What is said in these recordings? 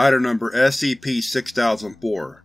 Item Number SCP-6004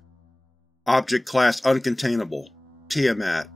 Object Class Uncontainable. Tiamat.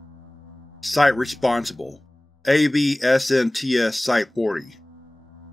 Site Responsible. AV-SNTS Site-40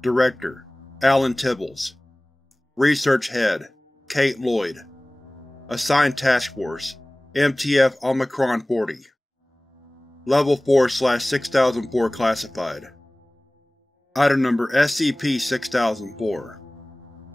Director. Alan Tibbles. Research Head. Kate Lloyd. Assigned Task Force. MTF Omicron-40 Level 4-6004 Classified. Item Number SCP-6004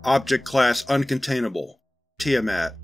Object Class Uncontainable. Tiamat.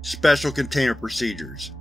Special Containment Procedures.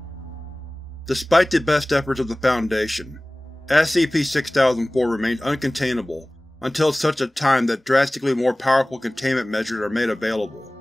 Despite the best efforts of the Foundation, SCP-6004 remains uncontainable until such a time that drastically more powerful containment measures are made available,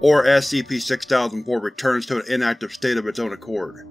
or SCP-6004 returns to an inactive state of its own accord.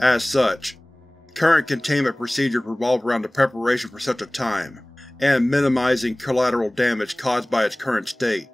As such, current containment procedures revolve around the preparation for such a time, and minimizing collateral damage caused by its current state.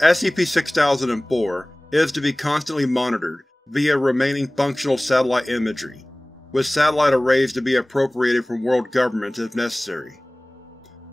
SCP-6004 is to be constantly monitored via remaining functional satellite imagery, with satellite arrays to be appropriated from world governments if necessary.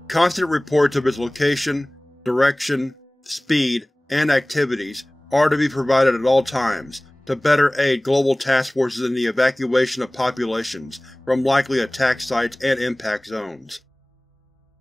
Constant reports of its location, direction, speed, and activities are to be provided at all times to better aid global task forces in the evacuation of populations from likely attack sites and impact zones.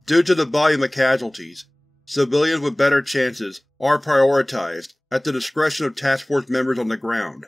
Due to the volume of casualties, civilians with better chances are prioritized at the discretion of Task Force members on the ground.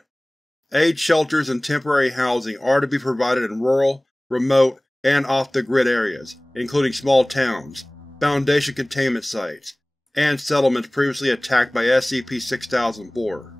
Aid shelters and temporary housing are to be provided in rural, remote, and off-the-grid areas, including small towns, Foundation containment sites, and settlements previously attacked by SCP-6004.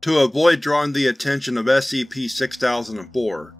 To avoid drawing the attention of SCP-6004,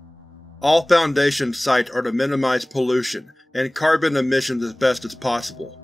all Foundation sites are to minimize pollution and carbon emissions as best as possible,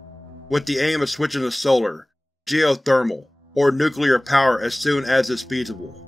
with the aim of switching to solar, geothermal, or nuclear power as soon as is feasible.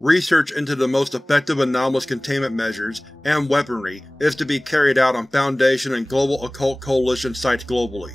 Research into the most effective anomalous containment measures and weaponry is to be carried out on Foundation and Global Occult Coalition sites globally,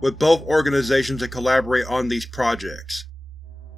with both organizations to collaborate on these projects.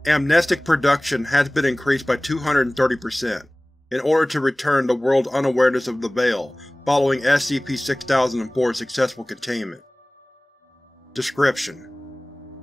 Amnestic production has been increased by 230%, in order to return the world's unawareness of the Veil following SCP-6004's successful containment. Description: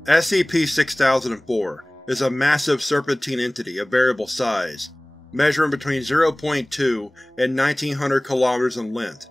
SCP-6004 is a massive serpentine entity of variable size, measuring between 0.2 and 1900 km in length,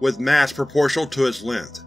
with mass proportional to its length.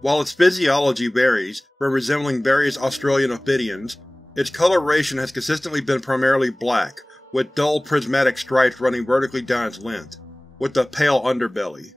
While its physiology varies from resembling various Australian ophidians, its coloration has consistently been primarily black, with dull prismatic stripes running vertically down its length, with a pale underbelly.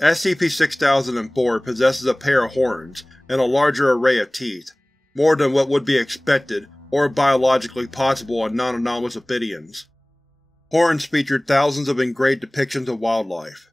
SCP-6004 possesses a pair of horns and a larger array of teeth, more than what would be expected or biologically possible on non-anomalous ophidians. Horns feature thousands of engraved depictions of wildlife.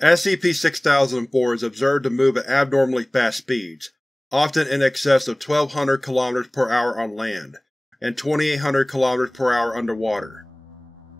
SCP-6004 is observed to move at abnormally fast speeds, often in excess of 1200 km per hour on land, and 2800 km per hour underwater.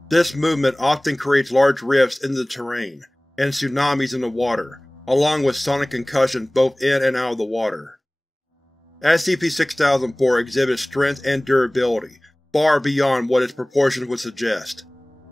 This movement often creates large rifts in the terrain, and tsunamis in the water, along with sonic concussions both in and out of the water. SCP-6004 exhibits strength and durability far beyond what its proportions would suggest,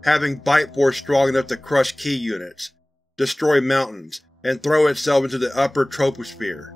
having bite force strong enough to crush key units, destroy mountains, and throw itself into the upper troposphere.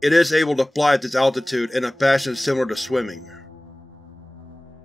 It is able to fly at this altitude in a fashion similar to swimming.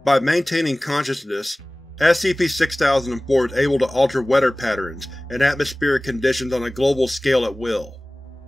By maintaining consciousness, SCP-6004 is able to alter weather patterns and atmospheric conditions on a global scale at will,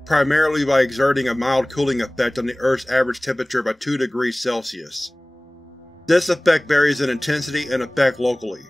primarily by exerting a mild cooling effect on the Earth's average temperature by 2 degrees Celsius. This effect varies in intensity and effect locally,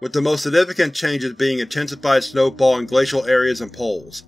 with the most significant changes being intensified snowfall in glacial areas and poles,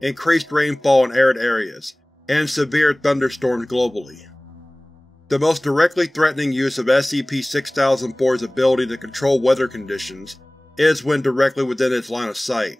increased rainfall in arid areas, and severe thunderstorms globally. The most directly threatening use of SCP-6004's ability to control weather conditions is when directly within its line of sight,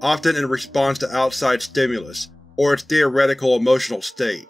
often in response to outside stimulus or its theoretical emotional state.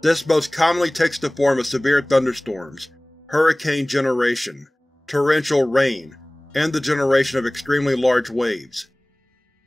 This most commonly takes the form of severe thunderstorms, hurricane generation, torrential rain, and the generation of extremely large waves.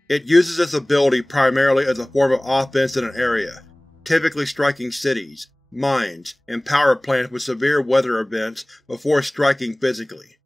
It uses this ability primarily as a form of offense in an area, typically striking cities, mines, and power plants with severe weather events before striking physically.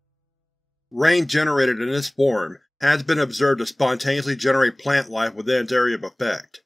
Rain generated in this form has been observed to spontaneously generate plant life within its area of effect.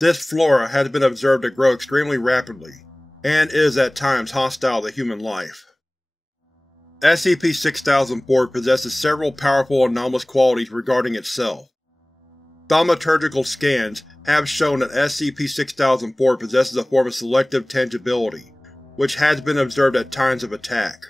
This flora has been observed to grow extremely rapidly, and is at times hostile to human life. SCP-6004 possesses several powerful anomalous qualities regarding itself. Thaumaturgical scans have shown that SCP-6004 possesses a form of selective tangibility, which has been observed at times of attack.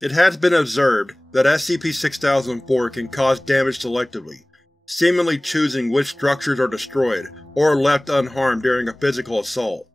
It has been observed that SCP-6004 can cause damage selectively, seemingly choosing which structures are destroyed or left unharmed during a physical assault.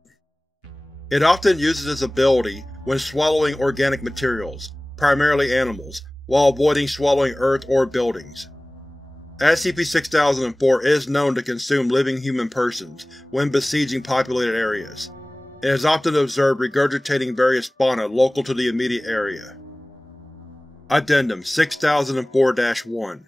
It often uses this ability when swallowing organic materials, primarily animals, while avoiding swallowing earth or buildings. SCP-6004 is known to consume living human persons when besieging populated areas, and is often observed regurgitating various fauna local to the immediate area. Addendum 6004-1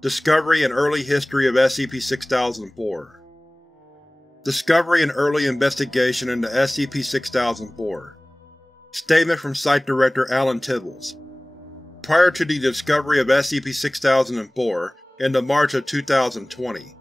Discovery and Early History of SCP-6004 Discovery and Early Investigation into SCP-6004 Statement from Site Director Alan Tibbles. Prior to the discovery of SCP-6004 in the March of 2020,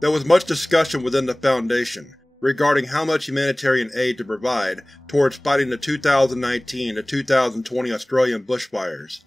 there was much discussion within the Foundation regarding how much humanitarian aid to provide towards fighting the 2019-2020 Australian bushfires.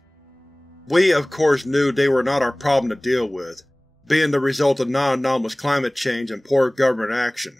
We, of course, knew they were not our problem to deal with, being the result of non-anomalous climate change and poor government action.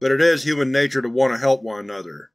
But it is human nature to want to help one another,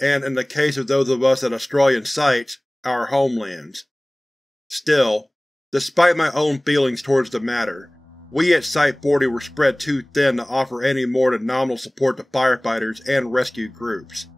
and in the case of those of us at Australian sites, our homelands. Still, despite my own feelings towards the matter, we at Site-40 were spread too thin to offer any more than nominal support to firefighters and rescue groups,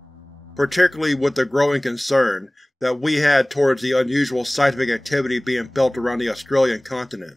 particularly with the growing concern that we had towards the unusual seismic activity being felt around the Australian continent.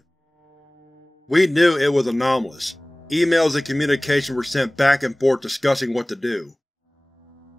We knew it was anomalous. Emails and communication were sent back and forth discussing what to do.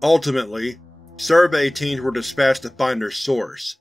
Ultimately, survey teams were dispatched to find their source,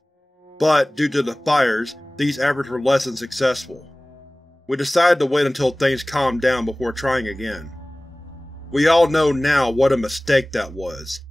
but due to the fires, these efforts were less than successful. We decided to wait until things calmed down before trying again. We all know now what a mistake that was.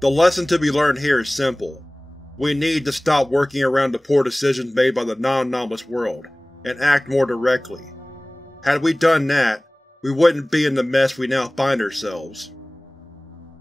The lesson to be learned here is simple. We need to stop working around the poor decisions made by the non-anomalous world, and act more directly. Had we done that, we wouldn't be in the mess we now find ourselves.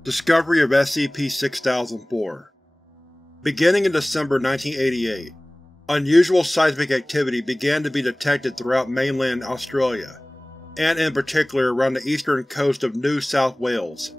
Discovery of SCP-6004 Beginning in December 1988, unusual seismic activity began to be detected throughout mainland Australia, and in particular around the eastern coast of New South Wales.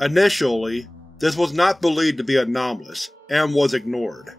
Initially, this was not believed to be anomalous, and was ignored.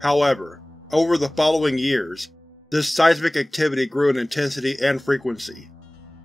However, over the following years, this seismic activity grew in intensity and frequency,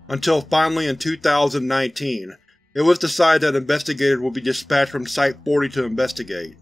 until finally in 2019 it was decided that investigators would be dispatched from Site-40 to investigate.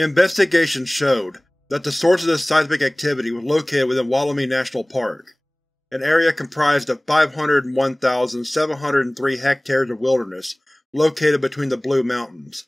Investigations showed that the source of this seismic activity was located within Wollemi National Park, an area comprised of 501,703 hectares of wilderness located between the Blue Mountains.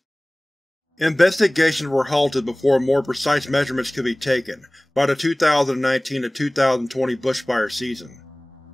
Investigations were halted before more precise measurements could be taken by the 2019-2020 bushfire season,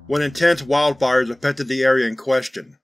when intense wildfires affected the area in question,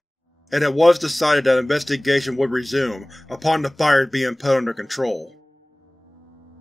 and it was decided that investigation would resume upon the fires being put under control.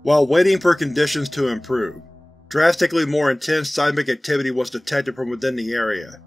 While waiting for conditions to improve, drastically more intense seismic activity was detected from within the area,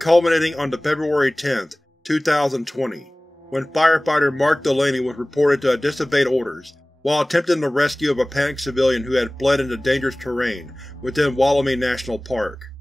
culminating on the February 10, 2020, when firefighter Mark Delaney was reported to have disobeyed orders while attempting the rescue of a panicked civilian who had fled into dangerous terrain within Wollemi National Park.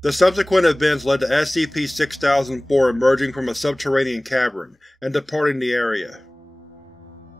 The subsequent events led to SCP-6004 emerging from a subterranean cavern and departing the area.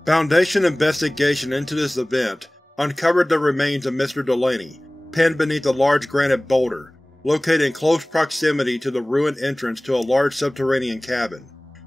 Foundation investigation into this event uncovered the remains of Mr. Delaney, pinned beneath a large granite boulder, located in close proximity to the ruined entrance to a large subterranean cabin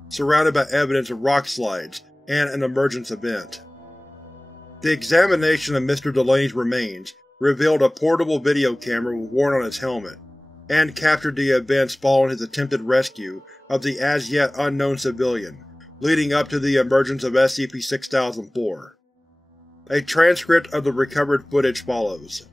surrounded by evidence of rock slides and an emergence event. The examination of Mr. Delaney's remains revealed a portable video camera worn on his helmet, and captured the events following his attempted rescue of the as-yet unknown civilian, leading up to the emergence of SCP-6004. A transcript of the recovered footage follows.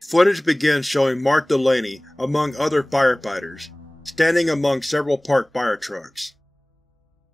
Footage begins showing Mark Delaney, among other firefighters, standing among several parked fire trucks.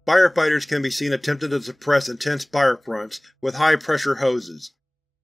Firefighters can be seen attempting to suppress intense fire fronts with high-pressure hoses,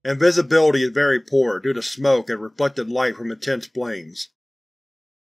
and visibility is very poor due to smoke and reflected light from intense flames.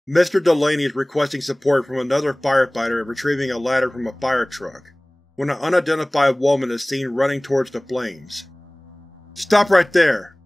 Mr. Delaney is requesting support from another firefighter and retrieving a ladder from a fire truck, when an unidentified woman is seen running towards the flames. Stop right there!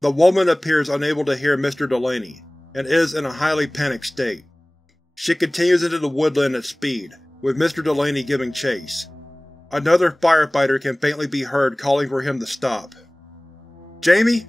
The woman appears unable to hear Mr. Delaney, and is in a highly panicked state. She continues into the woodland at speed, with Mr. Delaney giving chase. Another firefighter can faintly be heard calling for him to stop. Jamie?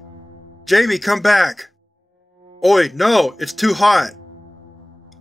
Jamie, come back! Oi, no! It's too hot!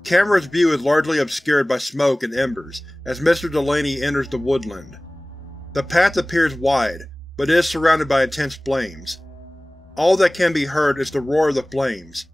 Camera's view is largely obscured by smoke and embers as Mr. Delaney enters the woodland. The path appears wide, but is surrounded by intense flames. All that can be heard is the roar of the flames.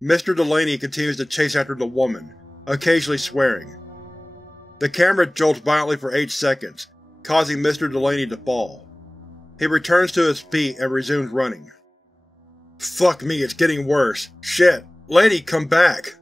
Mr. Delaney continues to chase after the woman, occasionally swearing. The camera jolts violently for 8 seconds, causing Mr. Delaney to fall. He returns to his feet and resumes running. Fuck me, it's getting worse. Shit. Lady, come back!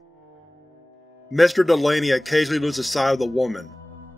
Mr. Delaney occasionally loses sight of the woman,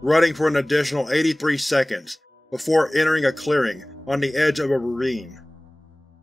running for an additional 83 seconds before entering a clearing on the edge of a ravine.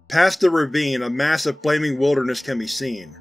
Past the ravine, a massive flaming wilderness can be seen.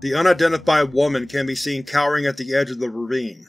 The unidentified woman can be seen cowering at the edge of the ravine.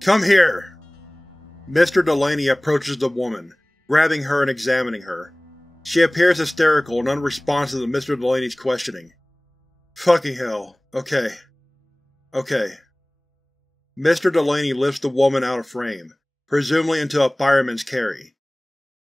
Come here! Mr. Delaney approaches the woman, grabbing her and examining her. She appears hysterical and unresponsive to Mr. Delaney's questioning. Fucking hell. Okay. Okay. Mr. Delaney lifts the woman out of frame, presumably into a fireman's carry.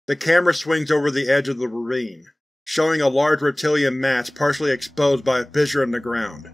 The camera swings over the edge of the ravine, showing a large reptilian mass partially exposed by a fissure in the ground.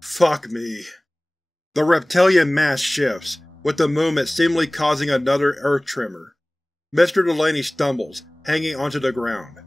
Fuck me. The reptilian mass shifts, with the movement seemingly causing another earth tremor. Mr. Delaney stumbles, hanging onto the ground.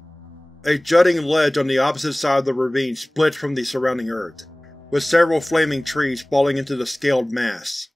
A jutting ledge on the opposite side of the ravine splits from the surrounding earth, with several flaming trees falling into the scaled mass.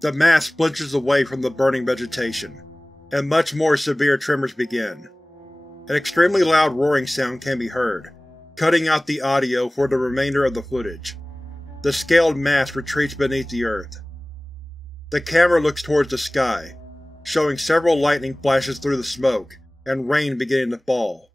The mass splinters away from the burning vegetation, and much more severe tremors begin. An extremely loud roaring sound can be heard, cutting out the audio for the remainder of the footage. The scaled mass retreats beneath the earth. The camera looks towards the sky, showing several lightning flashes through the smoke, and rain beginning to fall.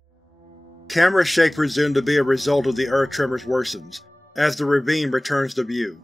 Camera shake presumed to be a result of the earth tremors worsens, as the ravine returns to view.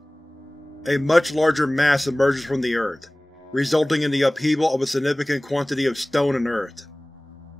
A much larger mass emerges from the earth, resulting in the upheaval of a significant quantity of stone and earth.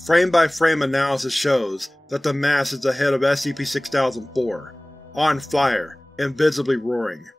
Frame-by-frame -frame analysis shows that the mass is the head of SCP-6004, on fire invisibly roaring.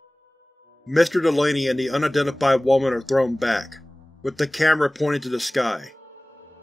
Mr. Delaney and the unidentified woman are thrown back, with the camera pointing to the sky.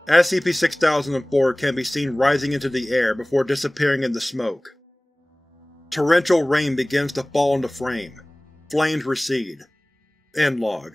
SCP-6004 can be seen rising into the air before disappearing in the smoke. Torrential rain begins to fall on the frame. Flames recede. End log.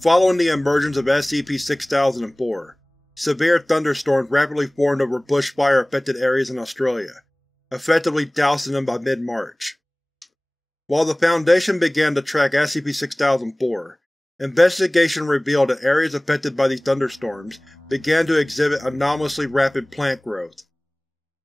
Following the emergence of SCP-6004, severe thunderstorms rapidly formed over bushfire-affected areas in Australia, effectively dousing them by mid-March. While the Foundation began to track SCP-6004, investigation revealed that areas affected by these thunderstorms began to exhibit anomalously rapid plant growth.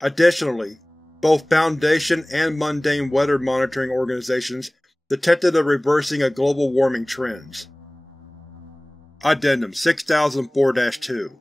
Additionally, both Foundation and mundane weather monitoring organizations detected a reversing of global warming trends. Addendum 6004-2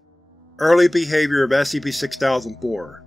Early Behavior of SCP-6004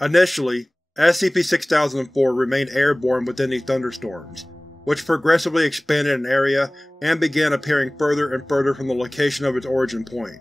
Initially, SCP-6004 remained airborne within these thunderstorms, which progressively expanded in area and began appearing further and further from the location of its origin point.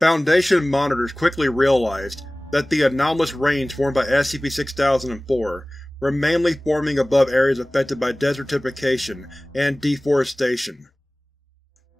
Foundation monitors quickly realized that the anomalous rains formed by SCP-6004 were mainly forming above areas affected by desertification and deforestation.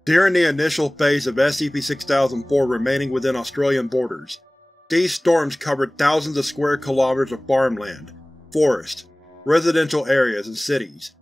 During the initial phase of SCP-6004 remaining within Australian borders, these storms covered thousands of square kilometers of farmland, forest, residential areas, and cities.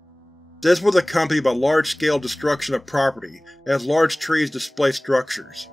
This was accompanied by large-scale destruction of property as large trees displaced structures.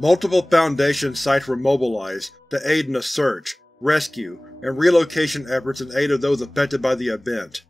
Multiple Foundation sites were mobilized to aid in the search, rescue, and relocation efforts in aid of those affected by the event,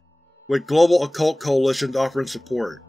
with global occult coalitions offering support.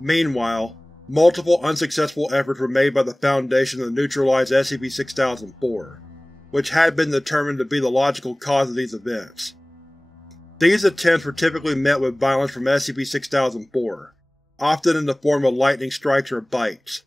Meanwhile, multiple unsuccessful efforts were made by the Foundation to neutralize SCP-6004, which had been determined to be the logical cause of these events. These attempts were typically met with violence from SCP-6004, often in the form of lightning strikes or bites.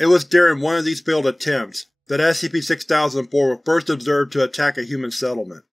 It was during one of these failed attempts that SCP-6004 was first observed to attack a human settlement.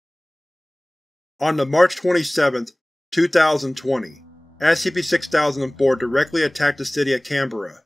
On the March 27, 2020, SCP-6004 directly attacked the city of Canberra.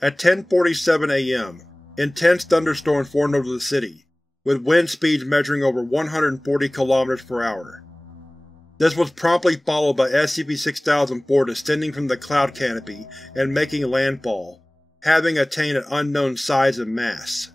At 10.47 am, intense thunderstorms formed over the city, with wind speeds measuring over 140 km per hour. This was promptly followed by SCP-6004 descending from the cloud canopy and making landfall, having attained an unknown size and mass.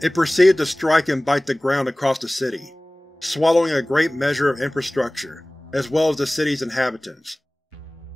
It proceeded to strike and bite the ground across the city, swallowing a great measure of infrastructure, as well as the city's inhabitants.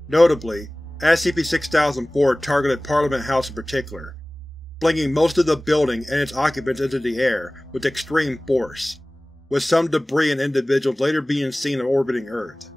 Notably, SCP-6004 targeted Parliament House in particular, flinging most of the building and its occupants into the air with extreme force, with some debris and individuals later being seen orbiting Earth,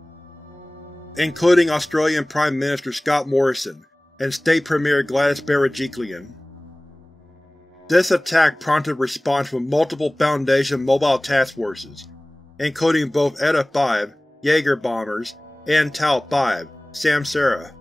including Australian Prime Minister Scott Morrison and State Premier Gladys Berejiklian. This attack prompted response from multiple Foundation mobile task forces, including both ETA-5 Jaeger bombers and Tau-5 Samsara.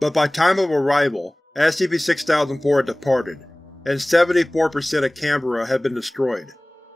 But by time of arrival, SCP-6004 had departed, and 74% of Canberra had been destroyed,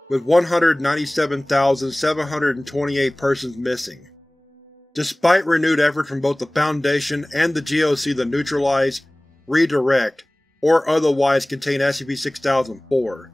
with 197,728 persons missing. Despite renewed effort from both the Foundation and the GOC to neutralize, redirect, or otherwise contain SCP-6004,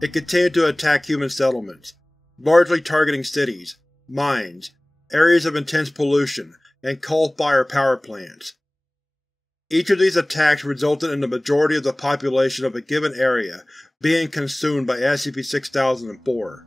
it continued to attack human settlements, largely targeting cities, mines, areas of intense pollution, and coal-fired power plants. Each of these attacks resulted in the majority of the population of a given area being consumed by SCP-6004,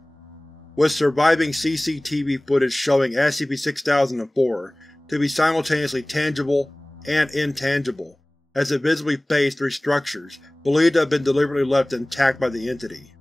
with surviving CCTV footage showing SCP-6004 to be simultaneously tangible and intangible, as it visibly phased through structures believed to have been deliberately left intact by the entity.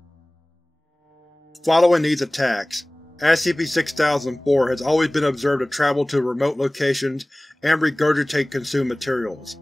Following these attacks, SCP-6004 has always been observed to travel to remote locations and regurgitate consumed materials.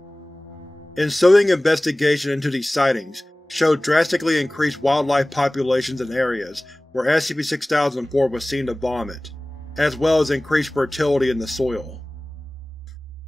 Ensuing investigation into these sightings showed drastically increased wildlife populations in areas where SCP-6004 was seen to vomit, as well as increased fertility in the soil.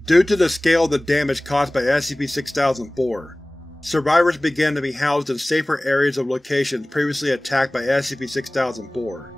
Due to the scale of the damage caused by SCP-6004, survivors began to be housed in safer areas of locations previously attacked by SCP-6004.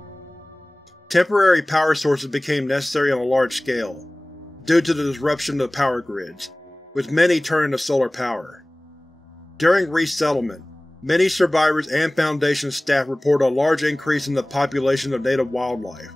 Temporary power sources became necessary on a large scale, due to the disruption of the power grids, with many turning to solar power. During resettlement, many survivors and Foundation staff reported a large increase in the population of native wildlife,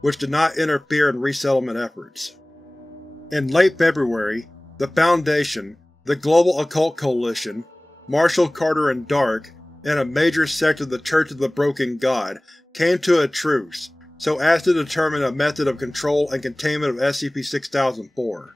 which did not interfere in resettlement efforts. In late February, the Foundation, the Global Occult Coalition, Marshall Carter and Dark, and a major sect of the Church of the Broken God came to a truce so as to determine a method of control and containment of SCP-6004.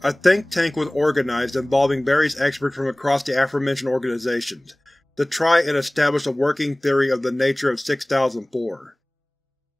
A think tank was organized involving various experts from across the aforementioned organizations to try and establish a working theory of the nature of 6004.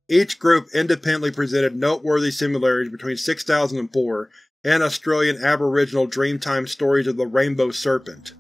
Each group independently presented noteworthy similarities between 6004 and Australian Aboriginal Dreamtime stories of the Rainbow Serpent.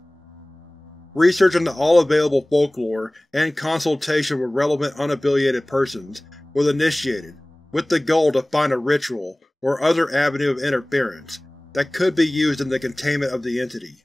Research into all available folklore and consultation with relevant unaffiliated persons was initiated, with the goal to find a ritual or other avenue of interference that could be used in the containment of the entity.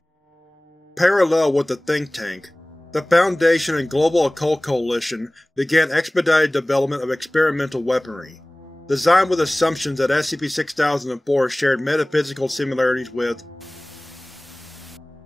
Parallel with the think tank, the Foundation and Global Occult Coalition began expedited development of experimental weaponry, designed with assumptions that SCP-6004 shared metaphysical similarities with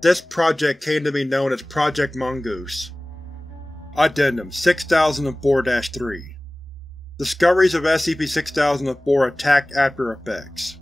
this project came to be known as Project Mongoose. Addendum 6004-3 Discoveries of SCP-6004 Attack After Effects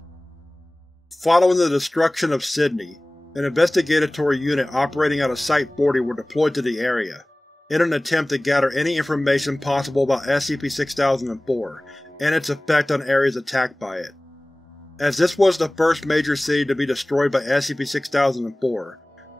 Following the destruction of Sydney, an investigatory unit operating out of Site-40 were deployed to the area, in an attempt to gather any information possible about SCP-6004 and its effect on areas attacked by it. As this was the first major city to be destroyed by SCP-6004,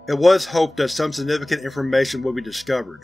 it was hoped that some significant information would be discovered.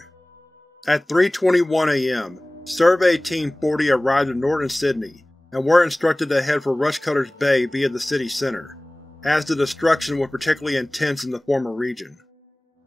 At 3.21 am, Survey Team 40 arrived in northern Sydney, and were instructed to head for Rushcutters Bay via the city centre, as the destruction was particularly intense in the former region.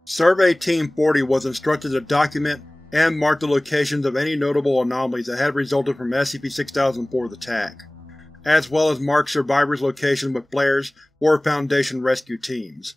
Survey Team 40 was instructed to document and mark the locations of any notable anomalies that had resulted from SCP-6004's attack, as well as mark survivors' locations with flares or Foundation rescue teams.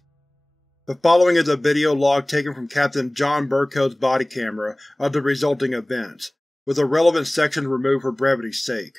The following is a video log taken from Captain John Burko's body camera of the resulting events, with the relevant sections removed for brevity's sake.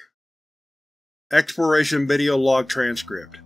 Exploration Video Log Transcript.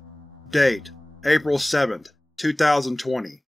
Date: April 7, 2020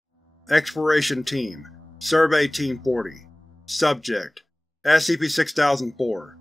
Exploration Team Survey Team 40 Subject: SCP-6004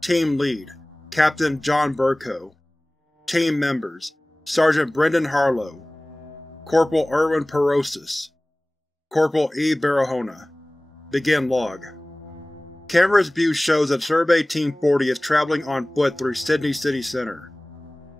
Team Lead: Captain John Burko. Team Members: Sergeant Brendan Harlow. Corporal Erwin Perosis. Corporal E. Barahona. Begin Log Camera's view shows that Survey Team 40 is traveling on foot through Sydney City Center.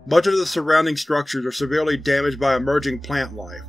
Much of the surrounding structures are severely damaged by emerging plant life,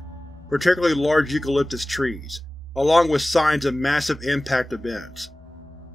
particularly large eucalyptus trees, along with signs of massive impact events.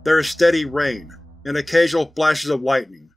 There is steady rain, and occasional flashes of lightning.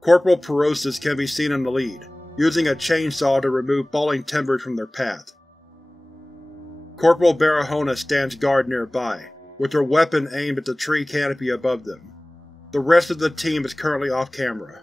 Corporal Perosis can be seen in the lead, using a chainsaw to remove falling timbers from their path. Corporal Barahona stands guard nearby, with her weapon aimed at the tree canopy above them. The rest of the team is currently off-camera.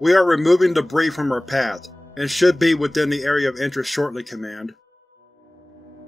We are removing debris from our path, and should be within the area of interest shortly, Command.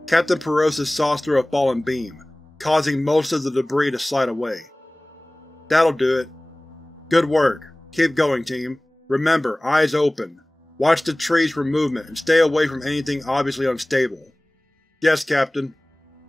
Captain Perosis saws through a fallen beam, causing most of the debris to slide away. That'll do it. Good work. Keep going, team. Remember, eyes open. Watch the trees for movement, and stay away from anything obviously unstable. Yes, Captain.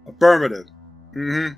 Affirmative. Mm-hmm.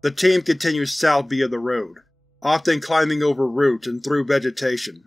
The team continues south via the road, often climbing over roots and through vegetation.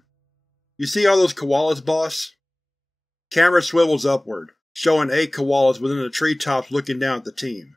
You see all those koalas, boss? Camera swivels upward, showing eight koalas within the treetops looking down at the team.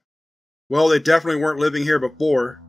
Well, they definitely weren't living here before.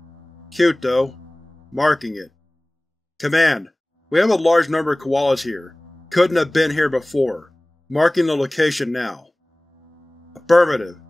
Cute, though. Marking it. Command, we have a large number of koalas here. Couldn't have been here before. Marking the location now. Affirmative.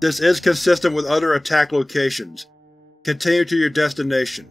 This is consistent with other attack locations. Continue to your destination.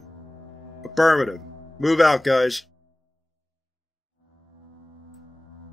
Affirmative. Move out, guys.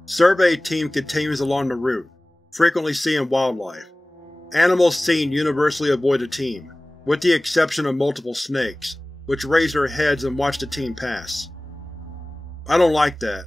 Survey team continues along the route, frequently seeing wildlife. Animals seen universally avoid the team, with the exception of multiple snakes, which raise their heads and watch the team pass. I don't like that.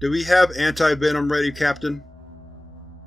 Do we have anti-venom ready, Captain?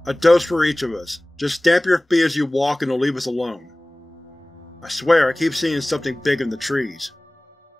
A dose for each of us. Just stamp your feet as you walk and it'll leave us alone. I swear, I keep seeing something big in the trees.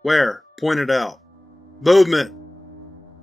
Where? Point it out. Movement!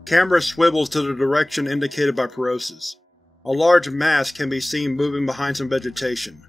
Camera swivels to the direction indicated by Perosis. A large mass can be seen moving behind some vegetation.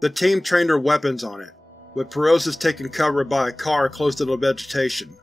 The team trained their weapons on it, with Perosis taking cover by a car close to the vegetation.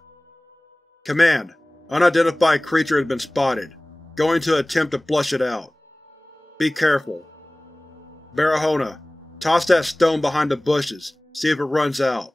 Command, unidentified creature has been spotted, going to attempt to flush it out. Be careful. Barahona, toss that stone behind the bushes, see if it runs out.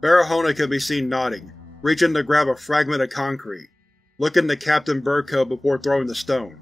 Barahona can be seen nodding, reaching to grab a fragment of concrete, looking to Captain Burko before throwing the stone.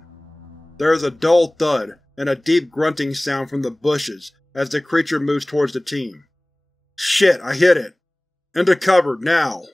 There is a dull thud and a deep grunting sound from the bushes as the creature moves towards the team. Shit, I hit it! Into cover, now!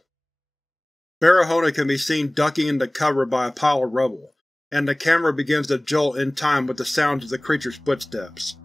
Barahona can be seen ducking into cover by a pile of rubble, and the camera begins to jolt in time with the sounds of the creature's footsteps.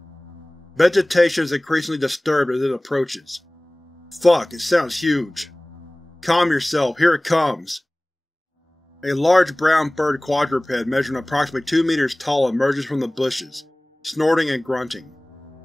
Vegetation is increasingly disturbed as it approaches. Fuck, it sounds huge. Calm yourself, here it comes. A large brown-furred quadruped measuring approximately two meters tall emerges from the bushes, snorting and grunting.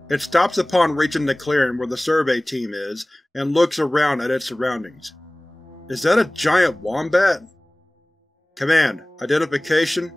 It stops upon reaching the clearing where the survey team is and looks around at its surroundings. Is that a giant wombat? Command, identification?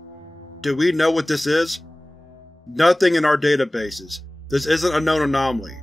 Do we know what this is? Nothing in our databases. This isn't a known anomaly.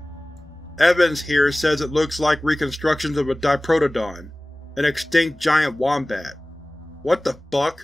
Evans here says it looks like reconstructions of a Diprotodon, an extinct giant wombat. What the fuck?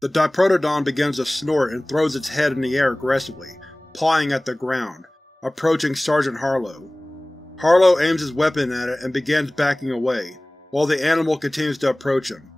The Diprotodon begins to snort and throws its head in the air aggressively, pawing at the ground, approaching Sergeant Harlow. Harlow aims his weapon at it and begins backing away, while the animal continues to approach him.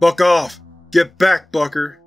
Buck off! Get back, Bucker!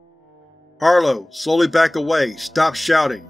Harlow, slowly back away. Stop shouting.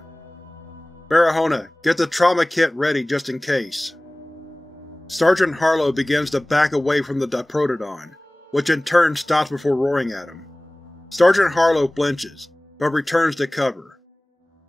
Barahona, get the trauma kit ready just in case. Sergeant Harlow begins to back away from the Diprotodon, which in turn stops before roaring at him. Sergeant Harlow flinches, but returns to cover.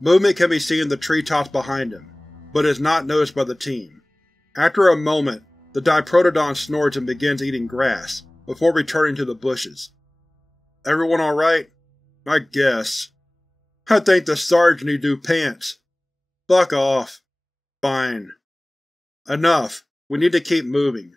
Movement can be seen in the treetops behind him, but is not noticed by the team. After a moment, the Diprotodon snorts and begins eating grass, before returning to the bushes. Everyone alright? I guess. I think the sergeant need new pants. Fuck off. Fine. Enough. We need to keep moving.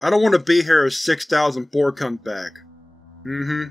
I don't want to be here if 6004 comes back. Mm-hmm.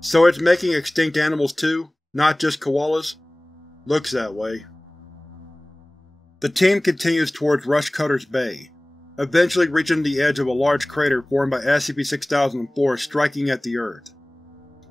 So it's making extinct animals too, not just koalas? Looks that way. The team continues towards Rushcutter's Bay, eventually reaching the edge of a large crater formed by SCP-6004 striking at the Earth.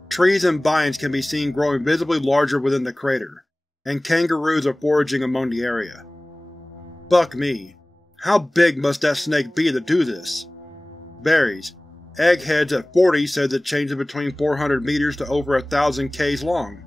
Trees and vines can be seen growing visibly larger within the crater, and kangaroos are foraging among the area. Fuck me. How big must that snake be to do this? Varies. Eggheads at 40 says it changes between 400 meters to over a thousand k's long.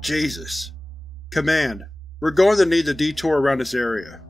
Jesus. Command, we're going to need to detour around this area.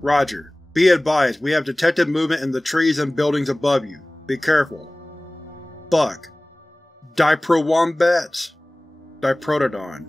Roger. Be advised, we have detected movement in the trees and buildings above you. Be careful. Buck. Diprowombats? Diprotodon.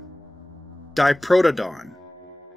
Diprotodon.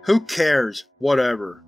Who cares? Whatever.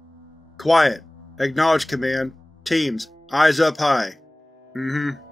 Quiet. Acknowledge command. Teams, eyes up high. Mm-hmm.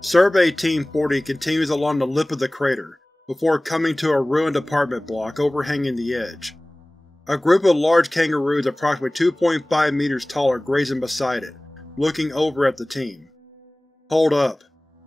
Survey Team 40 continues along the lip of the crater, before coming to a ruined apartment block overhanging the edge. A group of large kangaroos approximately 2.5 meters tall are grazing beside it, looking over at the team. Hold up.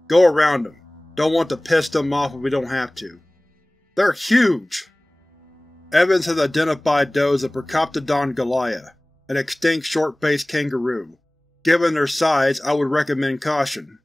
Go around them. Don't want to piss them off if we don't have to. They're huge! Evans has identified those as Procoptodon goliath, an extinct short-faced kangaroo. Given their size, I would recommend caution.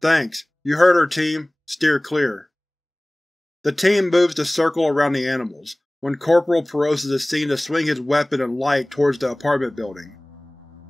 Thanks. You heard our team. Steer clear. The team moves to circle around the animals, when Corporal Perosis is seen to swing his weapon and light towards the apartment building.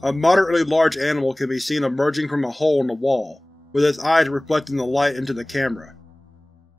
A moderately large animal can be seen emerging from a hole in the wall, with its eyes reflecting the light into the camera.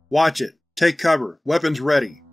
Watch it. Take cover. Weapons ready.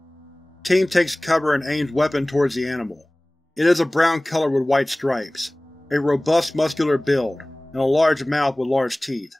Team takes cover and aims weapon towards the animal. It is a brown color with white stripes, a robust muscular build, and a large mouth with large teeth.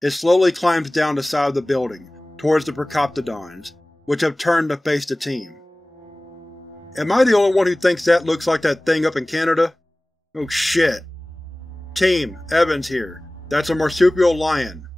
It slowly climbs down the side of the building, towards the Procoptodons, which have turned to face the team. Am I the only one who thinks that looks like that thing up in Canada? Oh shit. Team, Evans here. That's a marsupial lion.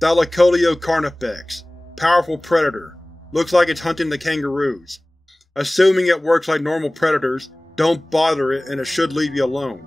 Thylacoleo carnifex. Powerful predator. Looks like it's hunting the kangaroos. Assuming it works like normal predators, don't bother it and it should leave you alone.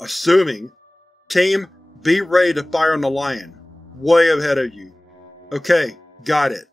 Assuming? Team, be ready to fire on the lion. Way ahead of you. Okay, Got it.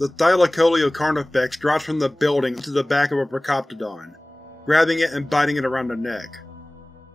The Thylacoleo carnifex drops from the building to the back of a Procoptodon, grabbing it and biting it around the neck.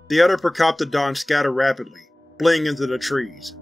The other Procoptodons scatter rapidly, fleeing into the trees.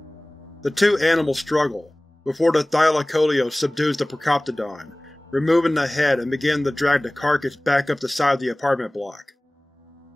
The two animals struggle, before the Thylacoleo subdues the Procoptodon, removing the head and beginning to drag the carcass back up the side of the apartment block.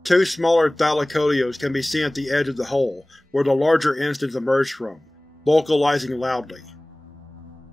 Two smaller Thylacoleos can be seen at the edge of the hole where the larger instance emerged from, vocalizing loudly.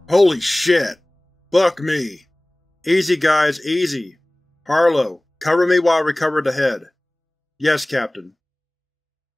Holy shit! Fuck me! Easy guys, easy. Harlow, cover me while I recover the head. Yes, Captain.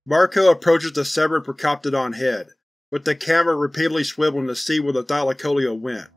Marco approaches the severed Procoptodon head, with the camera repeatedly swiveling to see where the Thylacoleo went.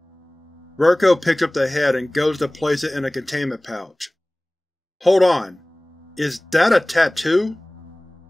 Burko picks up the head and goes to place it in a containment pouch. Hold on. Is that a tattoo?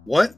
What?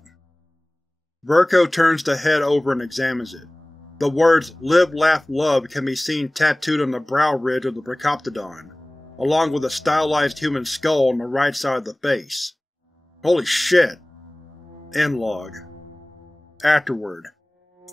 Burko turns the head over and examines it. The words Live, Laugh, Love can be seen tattooed on the brow ridge of the Procoptodon, along with a stylized human skull on the right side of the face. Holy shit! End log. Afterward.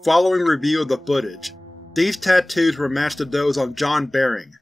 Following review of the footage, these tattoos were matched to those on John Baring,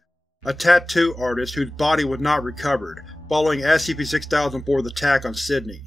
a tattoo artist whose body was not recovered following SCP-6004's attack on Sydney.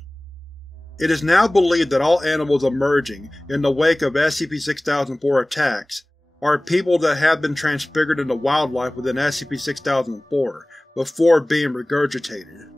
It is now believed that all animals emerging in the wake of SCP-6004 attacks are people that have been transfigured into wildlife within SCP-6004 before being regurgitated.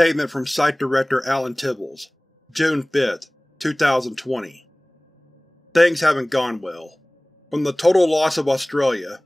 Statement from Site Director Alan Tibbles, June 5, 2020 Things haven't gone well. From the total loss of Australia,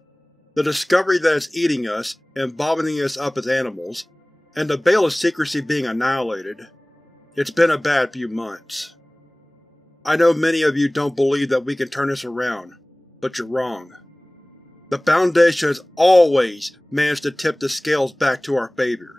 the discovery that it's eating us and vomiting us up as animals, and the veil of secrecy being annihilated, it's been a bad few months. I know many of you don't believe that we can turn this around, but you're wrong. The Foundation has always managed to tip the scales back to our favor.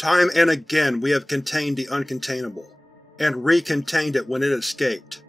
Time and again we have contained the uncontainable, and recontained it when it escaped.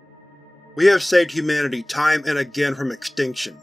We have saved humanity time and again from extinction.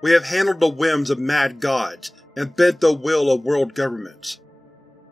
We have handled the whims of mad gods and bent the will of world governments.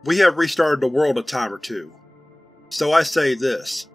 We have restarted the world a time or two. So I say this.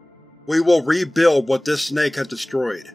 We will rebuild what this snake has destroyed.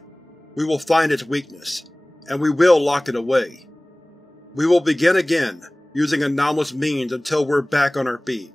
We will find its weakness, and we will lock it away. We will begin again, using anomalous means until we're back on our feet.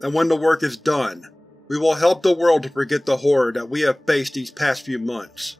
And when the work is done, we will help the world to forget the horror that we have faced these past few months.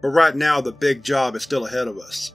But right now the big job is still ahead of us.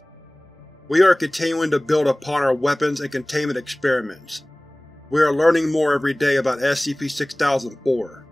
We are continuing to build upon our weapons and containment experiments. We are learning more every day about SCP-6004,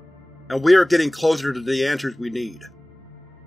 and we are getting closer to the answers we need.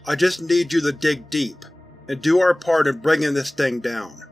I just need you to dig deep, and do our part in bringing this thing down.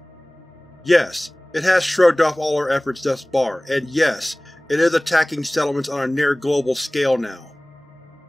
Yes, it has shrugged off all our efforts thus far, and yes, it is attacking settlements on a near-global scale now.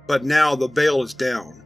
But now the veil is down.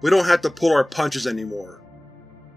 We don't have to pull our punches anymore.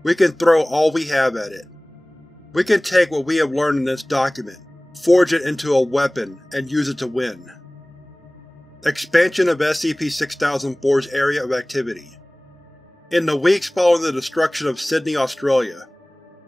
We can throw all we have at it. We can take what we have learned in this document, forge it into a weapon, and use it to win. Expansion of SCP-6004's Area of Activity In the weeks following the destruction of Sydney, Australia,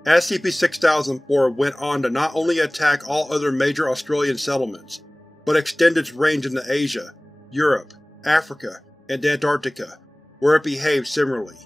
SCP-6004 went on to not only attack all other major Australian settlements, but extend its range into Asia, Europe, Africa, and Antarctica, where it behaved similarly.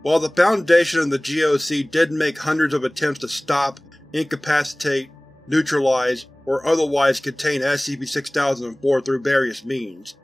While the Foundation and the GOC did make hundreds of attempts to stop, incapacitate, neutralize, or otherwise contain SCP-6004 through various means,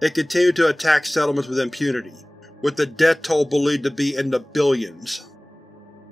it continued to attack settlements with impunity, with the death toll believed to be in the billions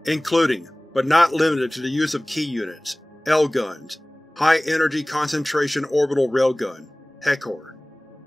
including, but not limited to the use of key units, L-guns, High Energy Concentration Orbital Railgun, HECOR,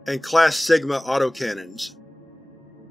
and Class Sigma autocannons.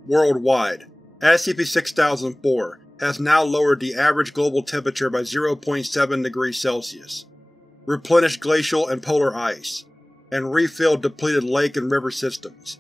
Worldwide, SCP-6004 has now lowered the average global temperature by 0.7 degrees Celsius, replenished glacial and polar ice, and refilled depleted lake and river systems.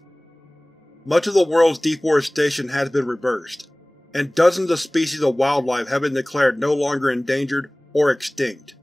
Much of the world's deforestation has been reversed, and dozens of species of wildlife have been declared no longer endangered or extinct.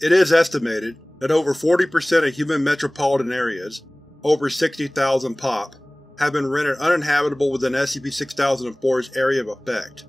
It is estimated that over 40% of human metropolitan areas, over 60,000 pop, have been rendered uninhabitable within SCP-6004's area of effect,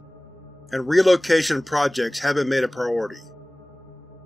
and relocation projects have been made a priority.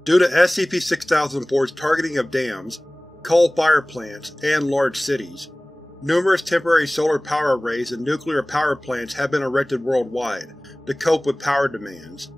Due to SCP-6004's targeting of dams, coal fire plants, and large cities, Numerous temporary solar power arrays and nuclear power plants have been erected worldwide to cope with power demands,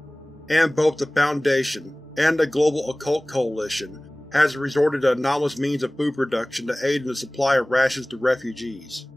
and both the Foundation and the Global Occult Coalition has resorted to anomalous means of food production to aid in the supply of rations to refugees.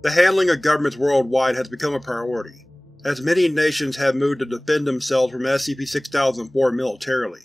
The handling of governments worldwide has become a priority, as many nations have moved to defend themselves from SCP-6004 militarily.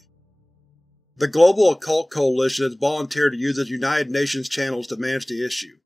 The Global Occult Coalition has volunteered to use its United Nations channels to manage the issue,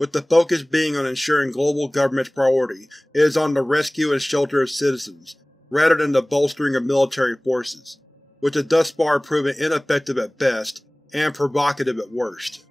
with the focus being on ensuring global government's priority is on the rescue and shelter of citizens, rather than the bolstering of military forces, which has thus far proven ineffective at best and provocative at worst.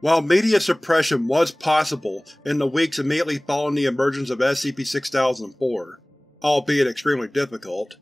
While media suppression was possible in the weeks immediately following the emergence of SCP-6004, albeit extremely difficult,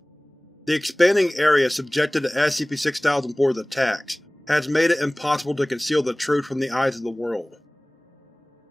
the expanding area subjected to SCP-6004's attacks has made it impossible to conceal the truth from the eyes of the world.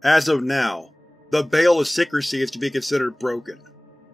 As of now, the veil of secrecy is to be considered broken,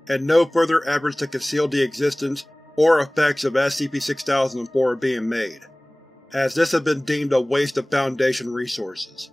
and no further efforts to conceal the existence or effects of SCP-6004 are being made, as this has been deemed a waste of Foundation resources.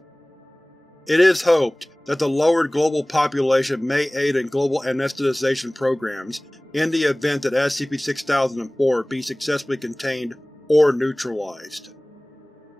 It is hoped that the lowered global population may aid in global anesthetization programs in the event that SCP-6004 be successfully contained or neutralized.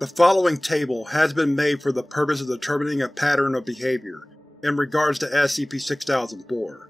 The following table has been made for the purpose of determining a pattern of behavior in regards to SCP-6004.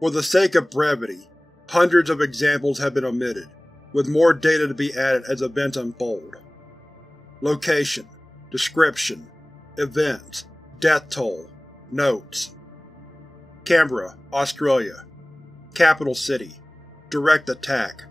For the sake of brevity, hundreds of examples have been omitted, with more data to be added as events unfold. Location Description Events Death Toll Notes Canberra, Australia Capital City Direct Attack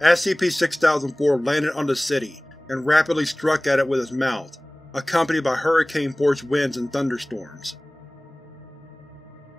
SCP-6004 landed on the city and rapidly struck at it with its mouth, accompanied by hurricane-force winds and thunderstorms.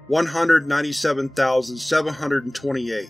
197,728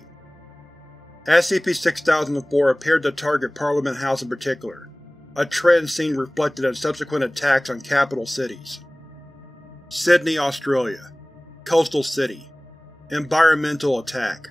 SCP-6004 appeared to target Parliament House in particular, a trend seen reflected in subsequent attacks on capital cities. Sydney, Australia Coastal City Environmental attack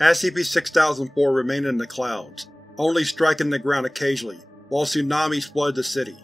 SCP-6004 remained in the clouds, only striking the ground occasionally, while tsunamis flooded the city.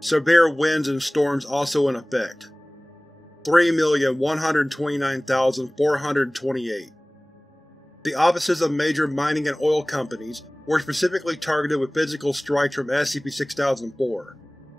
Severe winds and storms also in effect. 3,129,428 The offices of major mining and oil companies were specifically targeted with physical strikes from SCP-6004,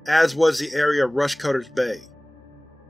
as was the area of Rushcutters Bay,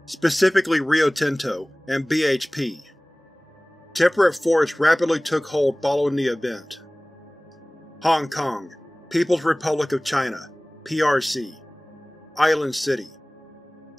specifically Rio Tinto and BHP. Temperate forests rapidly took hold following the event. Hong Kong, People's Republic of China, PRC Island City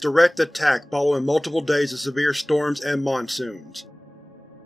Direct attack following multiple days of severe storms and monsoons.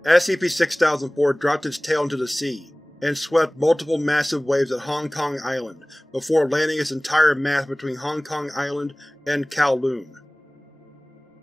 SCP-6004 dropped its tail into the sea, and swept multiple massive waves at Hong Kong Island before landing its entire mass between Hong Kong Island and Kowloon.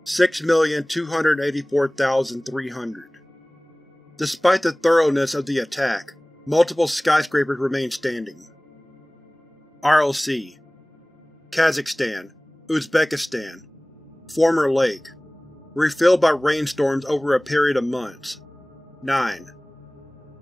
6,284,300 Despite the thoroughness of the attack, multiple skyscrapers remain standing. Aral Sea Kazakhstan, Uzbekistan Former lake. Refilled by rainstorms over a period of months. 9.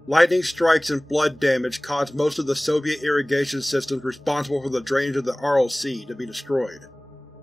Lightning strikes and flood damage caused most of the Soviet irrigation systems responsible for the drainage of the Aral Sea to be destroyed,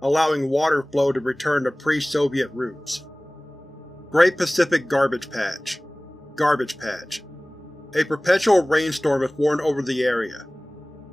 allowing water flow to return to pre-Soviet routes. Great Pacific Garbage Patch Garbage Patch A perpetual rainstorm has formed over the area.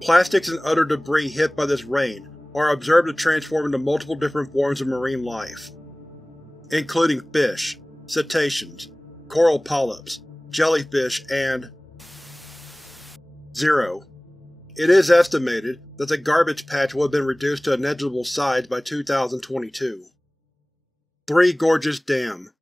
Plastics and other debris hit by this rain are observed to transform into multiple different forms of marine life, including fish, cetaceans, coral polyps, jellyfish, and… 0. It is estimated that the garbage patch will have been reduced to a negligible size by 2022. Three Gorges Dam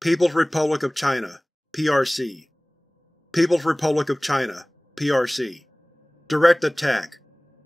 People's Republic of China PRC People's Republic of China PRC Direct Attack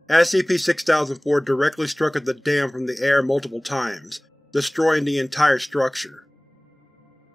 SCP-6004 directly struck at the dam from the air multiple times, destroying the entire structure.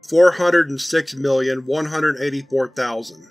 406,184,000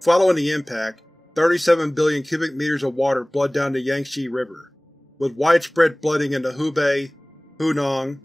Following the impact, 37 billion cubic meters of water flooded down the Yangtze River, with widespread flooding in the Hubei, Hunan,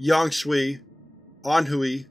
Jiangsu, Anhui,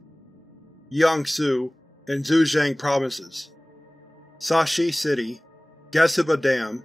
Jiangsu, and Zhejiang provinces. Shashi City, Gezhouba Dam,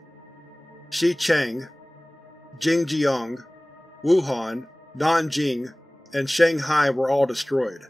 Xicheng, Jingjiang, Wuhan, Nanjing, and Shanghai were all destroyed.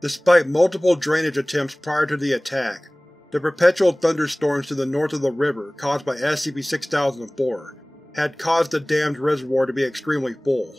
Despite multiple drainage attempts prior to the attack, the perpetual thunderstorms to the north of the river caused by SCP-6004 had caused the dam's reservoir to be extremely full.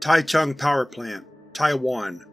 Taichung Power Plant, Taiwan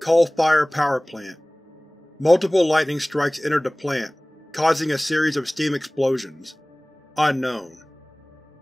Coal-fire power plant. Multiple lightning strikes entered the plant, causing a series of steam explosions. Unknown.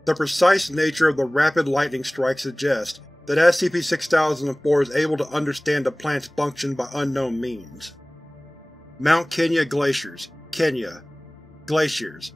The precise nature of the rapid lightning strikes suggests that SCP-6004 is able to understand the plant's function by unknown means. Mount Kenya Glaciers, Kenya Glaciers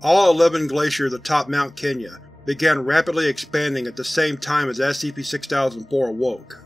All 11 glaciers atop Mount Kenya began rapidly expanding at the same time as SCP-6004 awoke.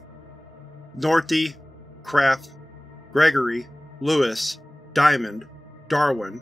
Northey, Krapf, Gregory, Lewis, Diamond, Darwin,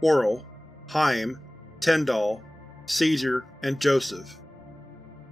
Orel, Heim, Tyndall, Cesar, and Joseph.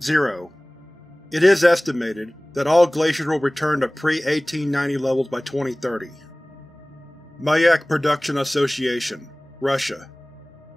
0. It is estimated that all glaciers will return to pre-1890 levels by 2030. Mayak Production Association, Russia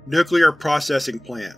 Nuclear Processing Plant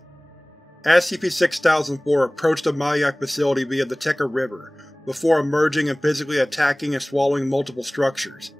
SCP-6004 approached the Mayak facility via the Techa River before emerging and physically attacking and swallowing multiple structures,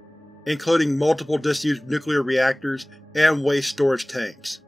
including multiple disused nuclear reactors and waste storage tanks.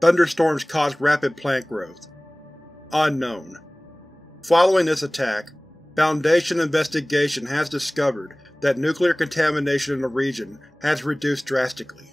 Thunderstorms caused rapid plant growth. Unknown. Following this attack, Foundation investigation has discovered that nuclear contamination in the region has reduced drastically.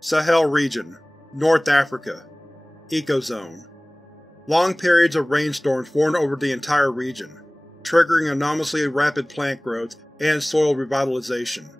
Sahel Region, North Africa Ecozone Long periods of rainstorms formed over the entire region, triggering anomalously rapid plant growth and soil revitalization.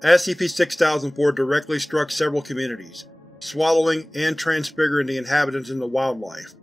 SCP-6004 directly struck several communities, swallowing and transfiguring the inhabitants into wildlife.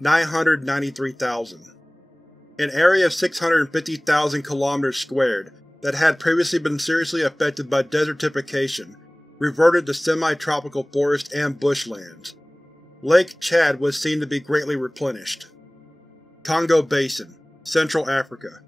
993,000 An area of 650,000 km squared that had previously been seriously affected by desertification reverted to semi-tropical forest and bushlands. Lake Chad was seen to be greatly replenished. Congo Basin, Central Africa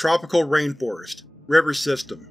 Tropical rainforest, river system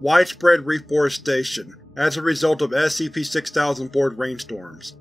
Widespread reforestation as a result of SCP-6004's rainstorms.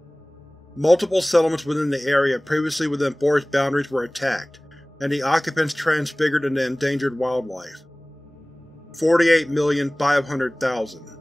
Multiple settlements within the area previously within forest boundaries were attacked, and the occupants transfigured into endangered wildlife. 48,500,000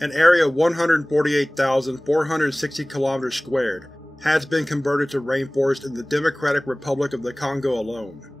An area 148,460 km squared has been converted to rainforest in the Democratic Republic of the Congo alone.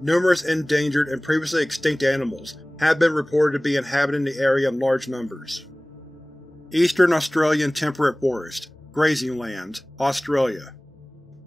Numerous endangered and previously extinct animals have been reported to be inhabiting the area in large numbers. Eastern Australian Temperate Forest, Grazing Lands, Australia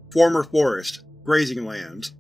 Former Forest, Grazing Lands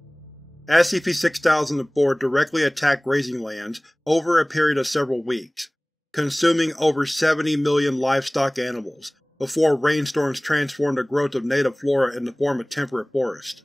SCP-6004 directly attacked grazing lands over a period of several weeks, consuming over 70 million livestock animals, before rainstorms transformed the growth of native flora in the form of temperate forest.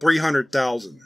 300,000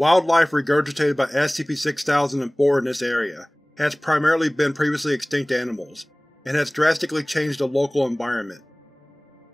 Wildlife regurgitated by SCP-6004 in this area has primarily been previously extinct animals, and has drastically changed the local environment.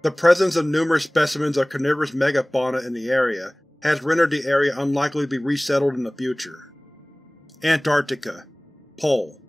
The presence of numerous specimens of carnivorous megafauna in the area has rendered the area unlikely to be resettled in the future. Antarctica Pole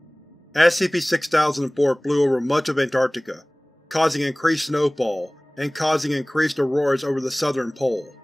SCP-6004 flew over much of Antarctica, causing increased snowfall and causing increased auroras over the southern pole.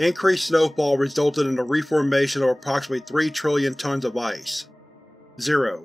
Increased snowfall resulted in the reformation of approximately 3 trillion tons of ice. 0.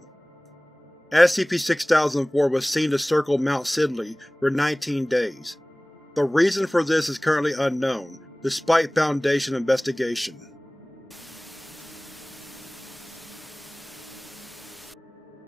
SCP-6004 was seen to circle Mount Sidley for 19 days. The reason for this is currently unknown, despite Foundation investigation.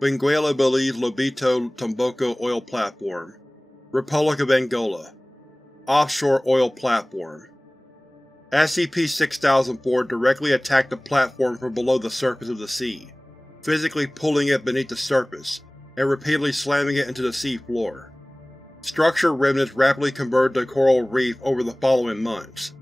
Benguela Belize Lobito Tomboco Oil Platform Republic of Angola Offshore Oil Platform SCP-6004 directly attacked the platform from below the surface of the sea, physically pulling it beneath the surface, and repeatedly slamming it into the sea floor. Structure remnants rapidly converted to coral reef over the following months.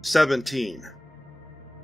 17.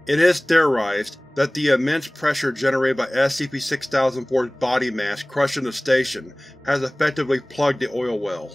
It is theorized that the immense pressure generated by SCP-6004's body mass crushing the station has effectively plugged the oil well.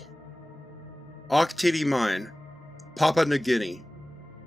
Ok Mine, Papua New Guinea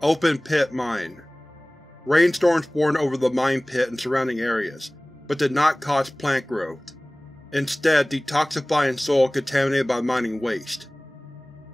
Open Pit Mine Rainstorms formed over the mine pit and surrounding areas, but did not cause plant growth, instead detoxifying soil contaminated by mining waste.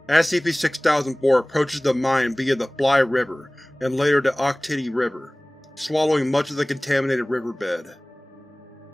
SCP-6004 approaches the mine via the Fly River and later the Ok Tedi River, swallowing much of the contaminated riverbed.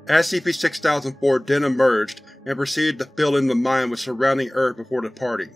SCP-6004 then emerged and proceeded to fill in the mine with surrounding earth before departing.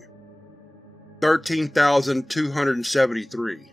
13,273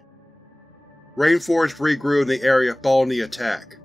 Rainforest regrew in the area following the attack.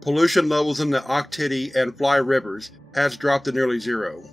Pollution levels in the Ok Tedi and Fly rivers has dropped to nearly zero.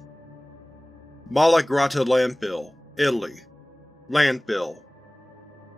Malagrotta Landfill, Italy Landfill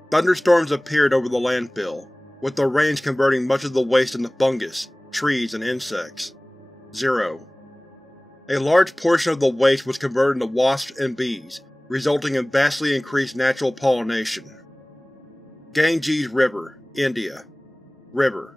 Thunderstorms appeared over the landfill, with the rains converting much of the waste into fungus, trees, and insects. 0. A large portion of the waste was converted into wasps and bees, resulting in vastly increased natural pollination. Ganges River, India River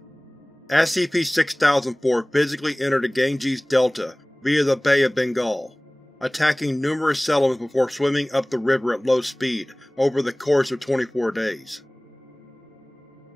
SCP-6004 physically entered the Ganges Delta via the Bay of Bengal, attacking numerous settlements before swimming up the river at low speed over the course of 24 days.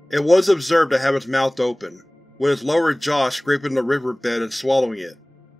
It was observed to have its mouth open, with its lower jaw scraping the riverbed and swallowing it,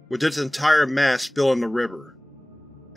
with its entire mass filling the river.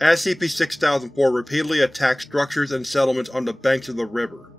SCP-6004 repeatedly attacked structures and settlements on the banks of the river.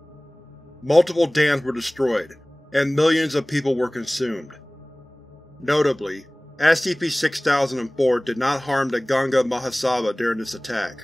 Multiple dams were destroyed, and millions of people were consumed. Notably, SCP-6004 did not harm the Ganga Mahasabha during this attack.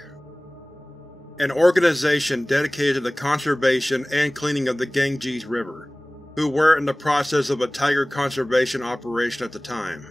An organization dedicated to the conservation and cleaning of the Ganges River, who were in the process of a tiger conservation operation at the time.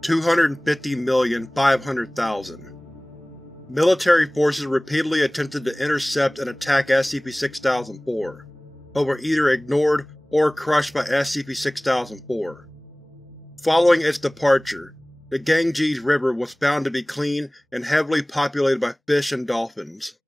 250,500,000 Military forces repeatedly attempted to intercept and attack SCP-6004, but were either ignored or crushed by SCP-6004. Following its departure, the Ganges River was found to be clean and heavily populated by fish and dolphins.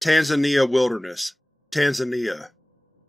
Tanzania Wilderness Tanzania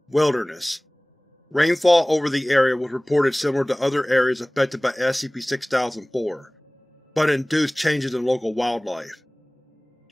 Wilderness Rainfall over the area was reported similar to other areas affected by SCP-6004, but induced changes in local wildlife.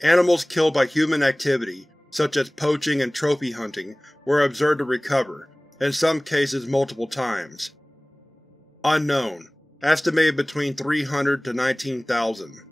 Animals killed by human activity, such as poaching and trophy hunting, were observed to recover, in some cases multiple times. Unknown, estimated between 300 to 19,000.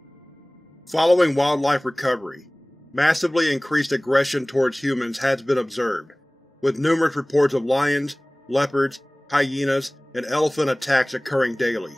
Following wildlife recovery, massively increased aggression towards humans has been observed, with numerous reports of lions, leopards, hyenas, and elephant attacks occurring daily.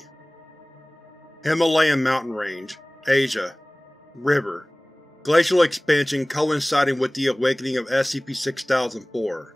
Himalayan mountain range, Asia, River, Glacial expansion coinciding with the awakening of SCP-6004.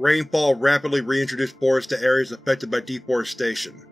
Rainfall rapidly reintroduced forests to areas affected by deforestation,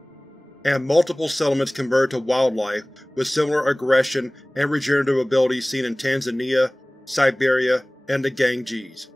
and multiple settlements converted to wildlife with similar aggression and regenerative abilities seen in Tanzania, Siberia, and the Ganges.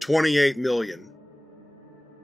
28 million.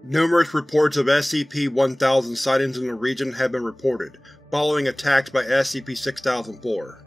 Numerous reports of SCP-1000 sightings in the region have been reported, following attacks by SCP-6004.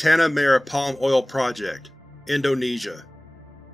Tanah Merah Palm Oil Project, Indonesia.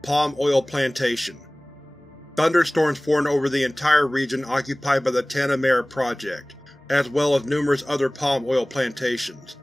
Palm Oil Plantation. Thunderstorms formed over the entire region occupied by the Tanah Merah Project, as well as numerous other palm oil plantations,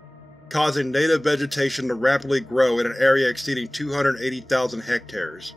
causing native vegetation to rapidly grow in an area exceeding 280,000 hectares.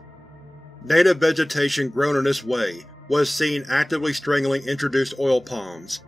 Native vegetation grown in this way was seen actively strangling introduced oil palms,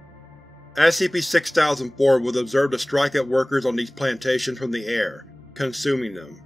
SCP-6004 was observed to strike at workers on these plantations from the air, consuming them.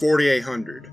4800.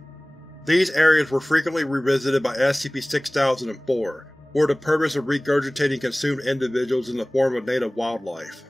These areas were frequently revisited by SCP-6004 for the purpose of regurgitating consumed individuals in the form of native wildlife.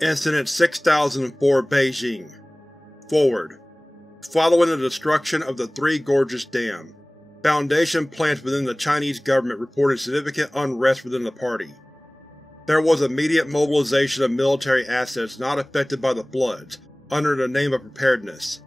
Incident 6004 Beijing Forward. Following the destruction of the Three Gorges Dam, Foundation plants within the Chinese government reported significant unrest within the party. There was immediate mobilization of military assets not affected by the Floods, under the name of preparedness.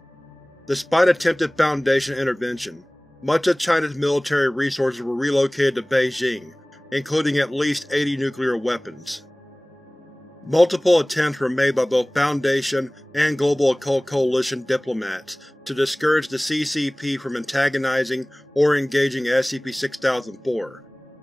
Despite attempted Foundation intervention, much of China's military resources were relocated to Beijing, including at least 80 nuclear weapons. Multiple attempts were made by both Foundation and Global Occult Coalition diplomats to discourage the CCP from antagonizing or engaging SCP-6004,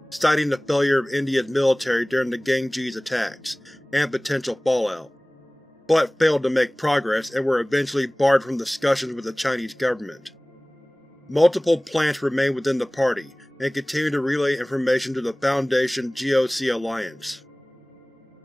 citing the failure of India's military during the Ganges attacks, and potential fallout, but failed to make progress and were eventually barred from discussions with the Chinese government. Multiple plants remain within the party, and continue to relay information to the Foundation GOC Alliance.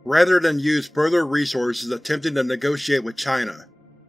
Rather than use further resources attempting to negotiate with China,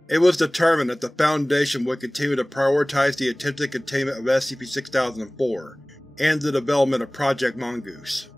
it was determined that the Foundation would continue to prioritize the attempted containment of SCP-6004, and the development of Project Mongoose.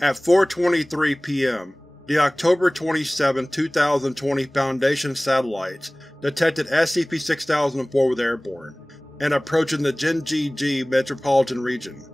At 4.23 p.m., the October 27, 2020 Foundation satellites detected SCP-6004 was airborne, and approaching the Jinji metropolitan region.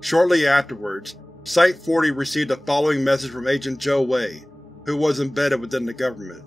Shortly afterwards, Site-40 received the following message from Agent Zhou Wei, who was embedded within the government.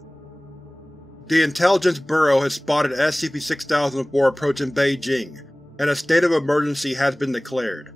The Intelligence Bureau has spotted SCP-6004 approaching Beijing and a state of emergency has been declared.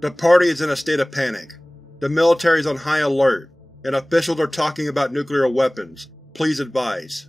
The party is in a state of panic. The military is on high alert, and officials are talking about nuclear weapons. Please advise.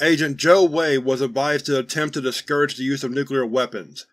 Agent Zhou Wei was advised to attempt to discourage the use of nuclear weapons,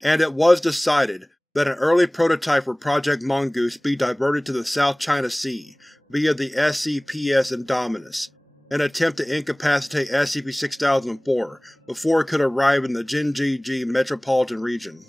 and it was decided that an early prototype for Project Mongoose be diverted to the South China Sea via the SCPS Indominus, an attempt to incapacitate SCP-6004 before it could arrive in the Jinji metropolitan region.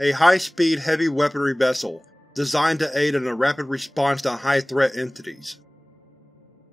A high-speed heavy weaponry vessel designed to aid in a rapid response to high-threat entities.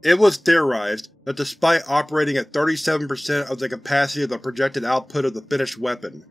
It was theorized that despite operating at 37% of the capacity of the projected output of the finished weapon,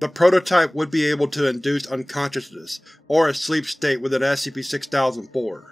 the prototype would be able to induce unconsciousness or a sleep state within SCP-6004.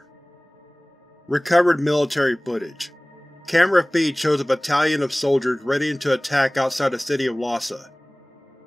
Recovered military footage Camera feed shows a battalion of soldiers readying to attack outside the city of Lhasa.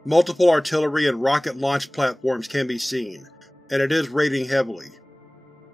Multiple artillery and rocket launch platforms can be seen, and it is raining heavily.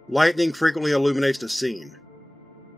Lightning frequently illuminates the scene.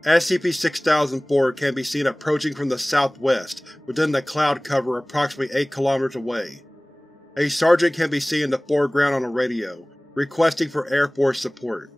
SCP-6004 can be seen approaching from the southwest within the cloud cover approximately 8 km away. A sergeant can be seen in the foreground on a radio, requesting for Air Force support.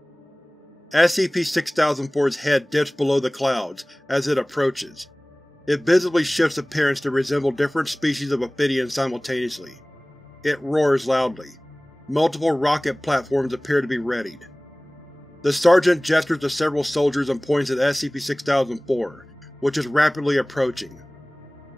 SCP-6004's head dips below the clouds as it approaches. It visibly shifts appearance to resemble different species of Ophidians simultaneously. It roars loudly. Multiple rocket platforms appear to be readied. The Sergeant gestures to several soldiers and points at SCP-6004, which is rapidly approaching.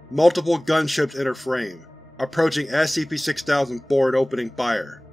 Multiple gunships enter frame, approaching SCP-6004 and opening fire.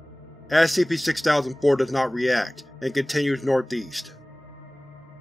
SCP-6004 does not react, and continues northeast.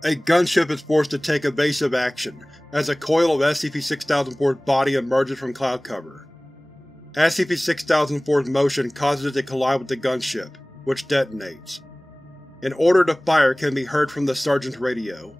A gunship is forced to take evasive action, as a coil of SCP-6004's body emerges from cloud cover. SCP-6004's motion causes it to collide with the gunship, which detonates. An order to fire can be heard from the Sergeant's radio.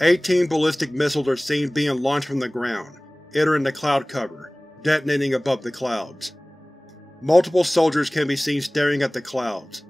Eighteen ballistic missiles are seen being launched from the ground, entering the cloud cover, detonating above the clouds. Multiple soldiers can be seen staring at the clouds.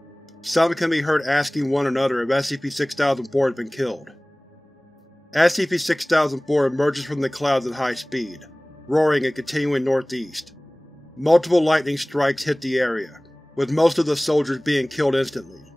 Some can be heard asking one another if SCP-6004 has been killed. SCP-6004 emerges from the clouds at high speed, roaring and continuing northeast. Multiple lightning strikes hit the area, with most of the soldiers being killed instantly.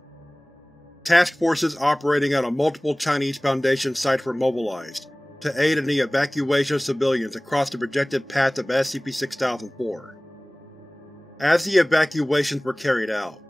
Task forces operating out of multiple Chinese Foundation sites were mobilized, to aid in the evacuation of civilians across the projected path of SCP-6004. As the evacuations were carried out,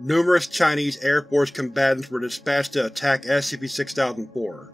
numerous Chinese Air Force combatants were dispatched to attack SCP-6004.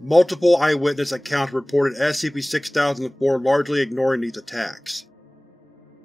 Multiple eyewitness accounts reported SCP-6004 largely ignoring these attacks.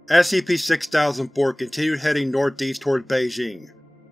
SCP-6004 continued heading northeast towards Beijing,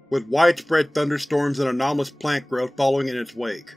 with widespread thunderstorms and anomalous plant growth following in its wake.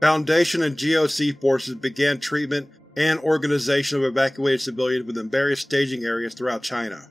Foundation and GOC forces began treatment and organization of evacuated civilians within various staging areas throughout China.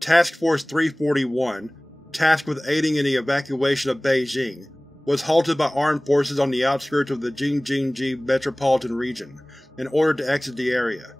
Task Force 341, tasked with aiding in the evacuation of Beijing, was halted by armed forces on the outskirts of the Jing-Jin-Ji metropolitan region in order to exit the area.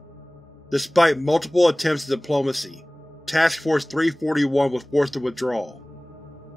Despite multiple attempts at diplomacy, Task Force 341 was forced to withdraw.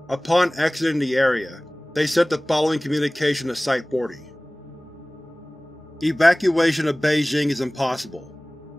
Upon exiting the area, they sent the following communication to Site-40. Evacuation of Beijing is impossible.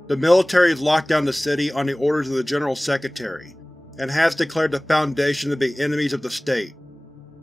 The military has locked down the city on the orders of the General Secretary, and has declared the Foundation to be enemies of the state.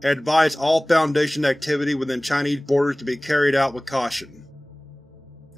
Advise all Foundation activity within Chinese borders to be carried out with caution.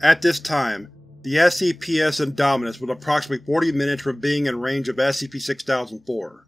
At this time, the SCPS Indominus was approximately 40 minutes from being in range of SCP-6004.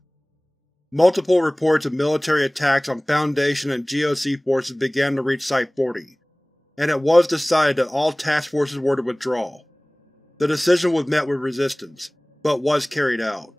Multiple reports of military attacks on Foundation and GOC forces began to reach Site-40, and it was decided that all task forces were to withdraw. The decision was met with resistance, but was carried out.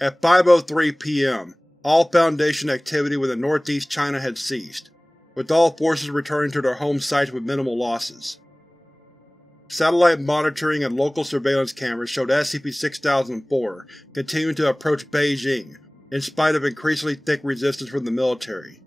At 5.03 p.m., all Foundation activity within northeast China had ceased, with all forces returning to their home sites with minimal losses. Satellite monitoring and local surveillance cameras showed SCP-6004 continuing to approach Beijing in spite of increasingly thick resistance from the military.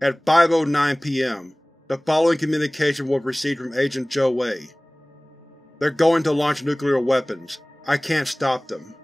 At 5.09 p.m., the following communication was received from Agent Zhou Wei. They're going to launch nuclear weapons. I can't stop them.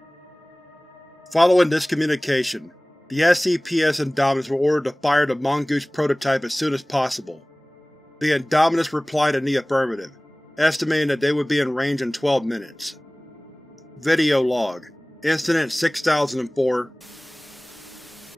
Following this communication, the SCPS Indominus were ordered to fire the Mongoose prototype as soon as possible. The Indominus replied in the affirmative, estimating that they would be in range in 12 minutes. Video log Incident 6004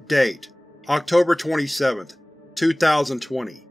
Date October 27, 2020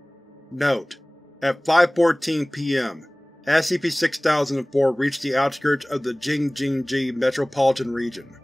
Note: At 5.14 p.m., SCP-6004 reached the outskirts of the Jing-Jin-Ji metropolitan region.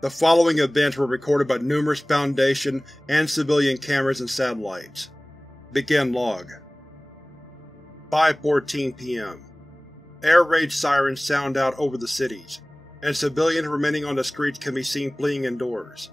The following events were recorded by numerous Foundation and civilian cameras and satellites. Begin log. 5.14 p.m. Air raid sirens sound out over the cities and civilians remaining on the streets can be seen fleeing indoors.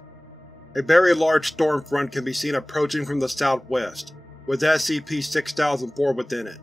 A very large storm front can be seen approaching from the southwest, with SCP-6004 within it.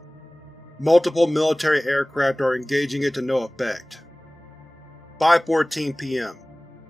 Multiple military aircraft are engaging it to no effect. 5.14 p.m.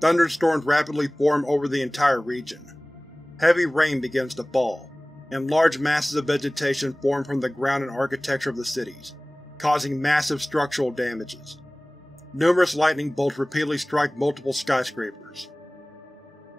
Thunderstorms rapidly form over the entire region. Heavy rain begins to fall, and large masses of vegetation form from the ground and architecture of the cities, causing massive structural damages. Numerous lightning bolts repeatedly strike multiple skyscrapers.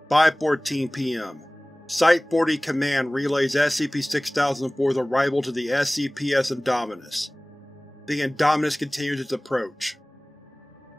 5.14 p.m. Site-40 Command relays SCP-6004's arrival to the SCPS Indominus. The Indominus continues its approach.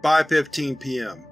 5.15 p.m.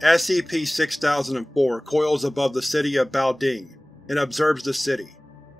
SCP-6004 coils above the city of Baoding and observes the city.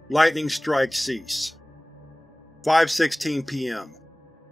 Lightning strikes cease. 5.16 p.m.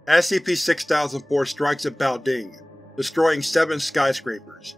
SCP-6004 strikes at Baoding destroying seven skyscrapers.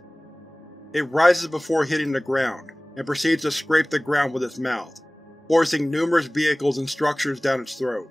It rises before hitting the ground, and proceeds to scrape the ground with its mouth, forcing numerous vehicles and structures down its throat.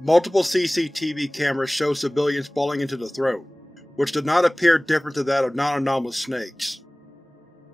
Multiple CCTV cameras show civilians falling into the throat, which did not appear different to that of non-anomalous snakes.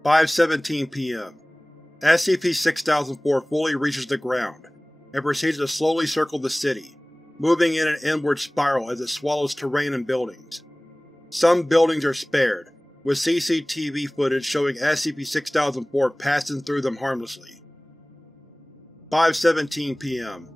5.17 p.m. SCP-6004 fully reaches the ground, and proceeds to slowly circle the city, moving in an inward spiral as it swallows terrain and buildings. Some buildings are spared, with CCTV footage showing SCP-6004 passing through them harmlessly. 5.17 p.m.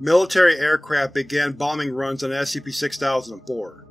Military aircraft began bombing runs on SCP-6004.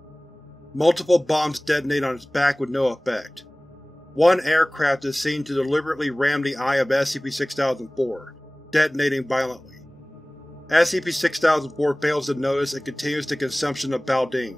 Multiple bombs detonate on its back with no effect. One aircraft is seen to deliberately ram the eye of SCP-6004, detonating violently. SCP-6004 fails to notice and continues the consumption of Baoding.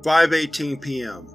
5.18 p.m.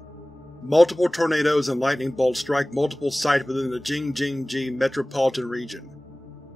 Multiple tornadoes and lightning bolts strike multiple sites within the Jing-Jin-Ji metropolitan region,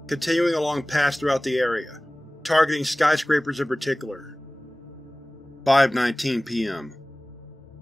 continuing along paths throughout the area, targeting skyscrapers in particular. 5.19 p.m.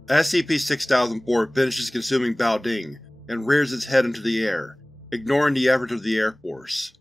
SCP-6004 finishes consuming Baoding and rears its head into the air, ignoring the efforts of the Air Force.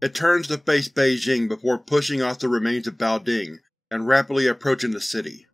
It turns to face Beijing before pushing off the remains of Baoding and rapidly approaching the city.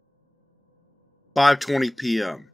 5.20 p.m.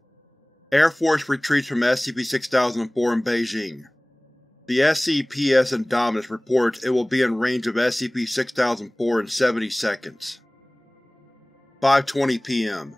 Air Force retreats from SCP-6004 in Beijing. The SCPS Indominus reports it will be in range of SCP-6004 in 70 seconds. 5.20 p.m.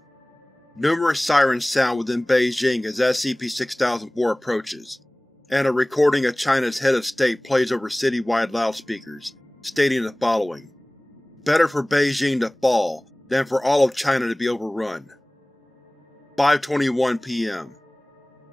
Numerous sirens sound within Beijing as SCP-6004 approaches, and a recording of China's head of state plays over citywide loudspeakers, stating the following Better for Beijing to fall than for all of China to be overrun. 5.21 p.m.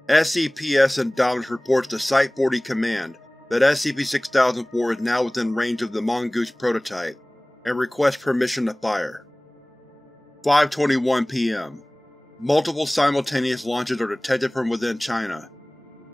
SCPS Indominus reports to Site-40 Command that SCP-6004 is now within range of the Mongoose prototype, and requests permission to fire. 5.21 p.m. Multiple simultaneous launches are detected from within China.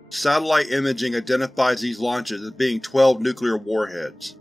Satellite imaging identifies these launches as being 12 nuclear warheads.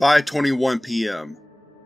5.21 p.m.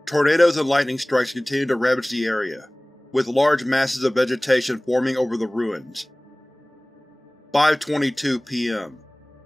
Tornadoes and lightning strikes continue to ravage the area with large masses of vegetation forming over the ruins. 5.22 p.m.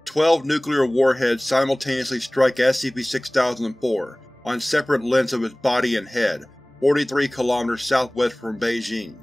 Twelve nuclear warheads simultaneously strike SCP-6004 on separate lengths of its body and head, 43 km southwest from Beijing.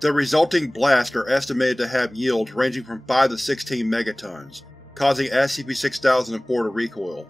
The resulting blasts are estimated to have yields ranging from 5 to 16 megatons, causing SCP-6004 to recoil.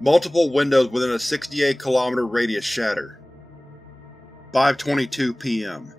Multiple windows within a 68 km radius shatter. 5.22 p.m.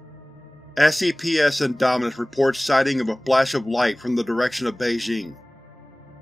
SCPS Indominus reports sighting of a flash of light from the direction of Beijing.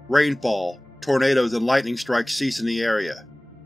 Rainfall, tornadoes and lightning strikes cease in the area,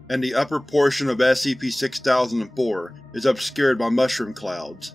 and the upper portion of SCP-6004 is obscured by mushroom clouds.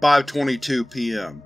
5.22 p.m.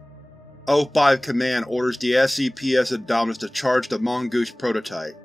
O5 Command orders the SCPS Indominus to charge the Mongoose prototype.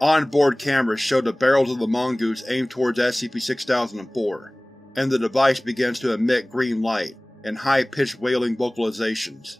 On-board cameras show the barrels of the Mongoose aimed towards SCP-6004 and the device begins to emit green light and high-pitched wailing vocalizations.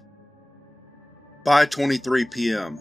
5.23 p.m.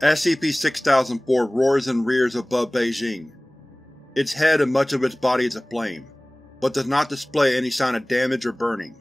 SCP-6004 roars and rears above Beijing. Its head and much of its body is aflame, but does not display any sign of damage or burning.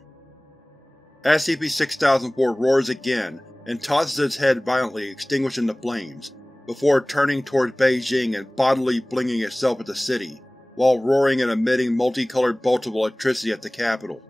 SCP-6004 roars again and tosses its head violently extinguishing the flames, before turning towards Beijing and bodily flinging itself at the city, while roaring and emitting multicolored bolts of electricity at the capital,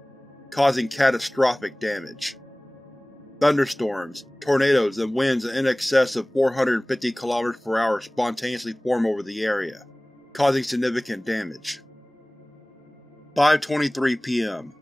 causing catastrophic damage. Thunderstorms, tornadoes, and winds in excess of 450 km per hour spontaneously form over the area, causing significant damage. 5.23 p.m.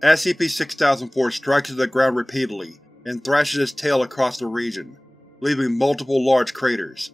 SCP-6004 strikes the ground repeatedly and thrashes its tail across the region, leaving multiple large craters.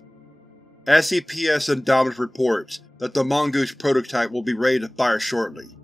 SCPS Indominus reports that the Mongoose prototype will be ready to fire shortly.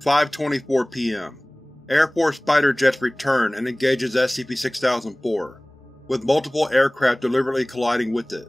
5.24 p.m. Air Force fighter jets return and engages SCP-6004, with multiple aircraft deliberately colliding with it.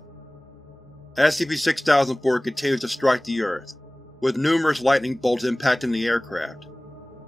SCP-6004 continues to strike the Earth, with numerous lightning bolts impacting the aircraft.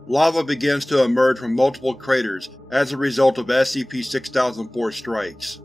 Lava begins to emerge from multiple craters as a result of SCP-6004 strikes.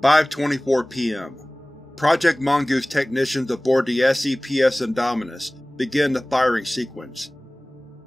5.24 p.m. Project Mongoose technicians aboard the SCPS Indominus begin the firing sequence,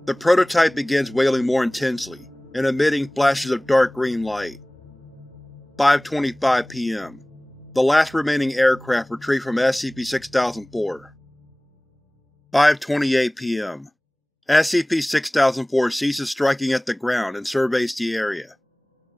The prototype begins wailing more intensely and emitting flashes of dark green light. 5.25 p.m. The last remaining aircraft retrieved from SCP-6004. 5.28 p.m. SCP-6004 ceases striking at the ground and surveys the area.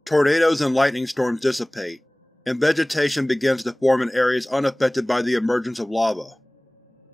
Tornadoes and lightning storms dissipate, and vegetation begins to form in areas unaffected by the emergence of lava.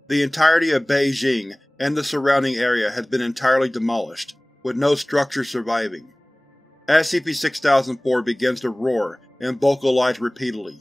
The entirety of Beijing and the surrounding area has been entirely demolished, with no structures surviving. SCP-6004 begins to roar and vocalize repeatedly.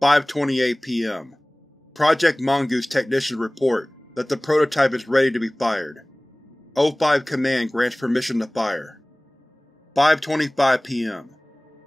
5.28 p.m. Project Mongoose technicians report that the prototype is ready to be fired. O5 Command grants permission to fire. 5.25 p.m.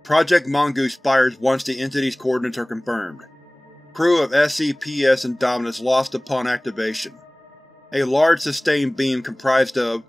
Project Mongoose fires once the entity's coordinates are confirmed. Crew of SCPS Indominus lost upon activation. A large sustained beam comprised of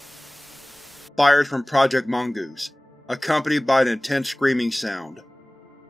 fires from Project Mongoose, accompanied by an intense screaming sound.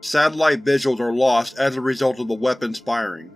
Satellite visuals are lost as a result of the weapons firing.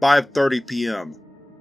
5.30 p.m.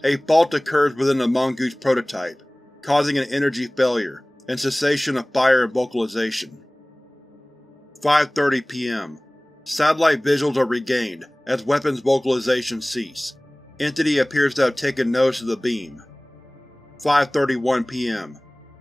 A fault occurs within the Mongoose prototype, causing an energy failure and cessation of fire and vocalization. 5.30 p.m. Satellite visuals are regained as weapons vocalization cease. Entity appears to have taken notice of the beam. 5.31 p.m.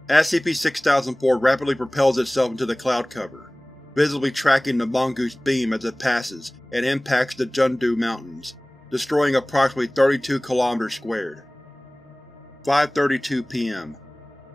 SCP-6004 rapidly propels itself into the cloud cover, visibly tracking the Mongoose beam as it passes and impacts the Jundu Mountains, destroying approximately 32 km squared. 5.32 p.m.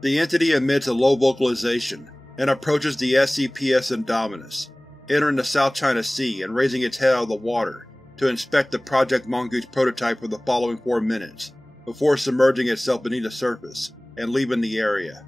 The entity emits a low vocalization and approaches the SCPS Indominus, entering the South China Sea and raising its head out of the water to inspect the Project Mongoose prototype for the following four minutes, before submerging itself beneath the surface and leaving the area.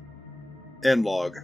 End log.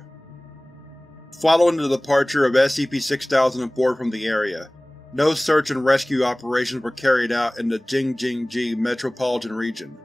Following the departure of SCP-6004 from the area, no search and rescue operations were carried out in the Jing-Jin-Ji metropolitan region.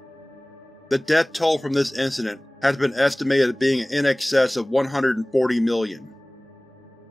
The death toll from this incident has been estimated as being in excess of 140 million.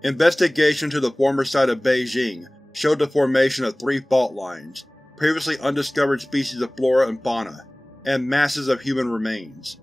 Investigation to the former site of Beijing showed the formation of three fault lines, previously undiscovered species of flora and fauna, and masses of human remains.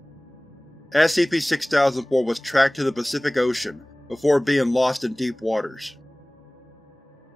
SCP-6004 was tracked to the Pacific Ocean before being lost in deep waters.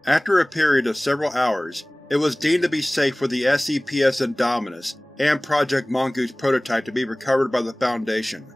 After a period of several hours, it was deemed to be safe for the SCPS Indominus and Project Mongoose prototype to be recovered by the Foundation,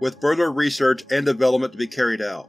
with further research and development to be carried out.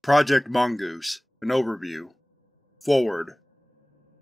Project Mongoose An Overview Forward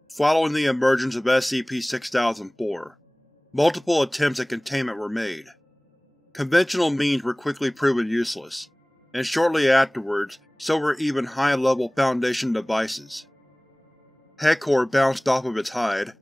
Following the emergence of SCP-6004, multiple attempts at containment were made. Conventional means were quickly proven useless, and shortly afterwards so were even high-level Foundation devices. Hector bounced off of its hide,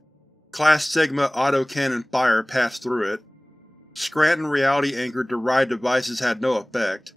Class Sigma autocannon fire passed through it, Scranton reality-anchored derived devices had no effect,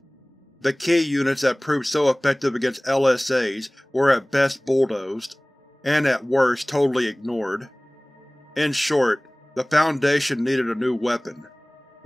the key units that proved so effective against LSAs were at best bulldozed, and at worst totally ignored. In short, the Foundation needed a new weapon.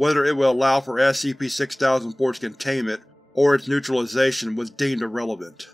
Whether it would allow for SCP-6004's containment or its neutralization was deemed irrelevant.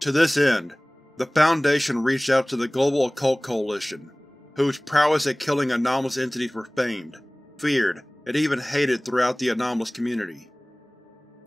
To this end, the Foundation reached out to the Global Occult Coalition, whose prowess at killing anomalous entities were famed, feared, and even hated throughout the anomalous community.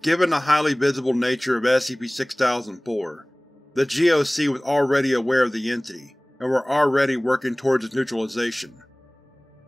Given the highly visible nature of SCP-6004, the GOC was already aware of the entity, and were already working towards its neutralization.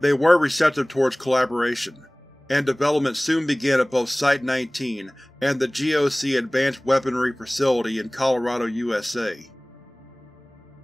They were receptive towards collaboration, and development soon began at both Site-19 and the GOC Advanced Weaponry Facility in Colorado, USA.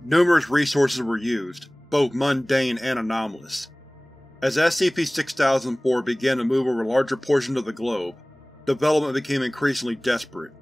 Numerous resources were used, both mundane and anomalous. As SCP-6004 began to move over larger portions of the globe, development became increasingly desperate.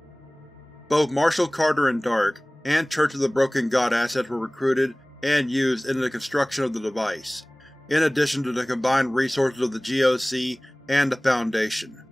Both Marshall Carter and Dark, and Church of the Broken God assets were recruited and used in the construction of the device, in addition to the combined resources of the GOC and the Foundation.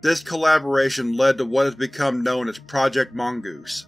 This collaboration led to what has become known as Project Mongoose,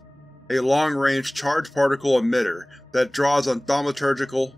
a long-range charged particle emitter that draws on thaumaturgical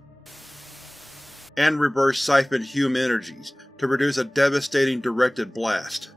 and reverse siphon Hume energies to produce a devastating directed blast.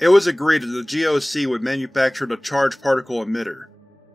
It was agreed that the GOC would manufacture the charged particle emitter,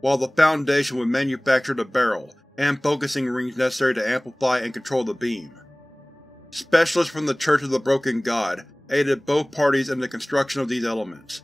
while the Foundation would manufacture the barrel and focusing rings necessary to amplify and control the beam. Specialists from the Church of the Broken God aided both parties in the construction of these elements.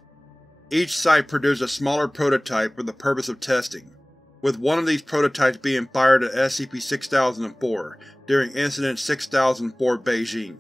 Each site produced a smaller prototype for the purpose of testing, with one of these prototypes being fired at SCP-6004 during Incident 6004 Beijing.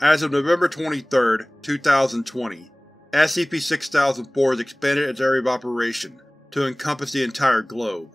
As of November 23, 2020, SCP-6004 has expanded its area of operation to encompass the entire globe.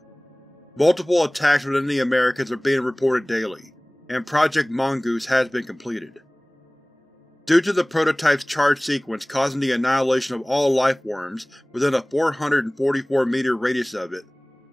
Multiple attacks within the Americas are being reported daily, and Project Mongoose has been completed. Due to the prototype's charge sequence causing the annihilation of all lifeforms within a 444-meter radius of it,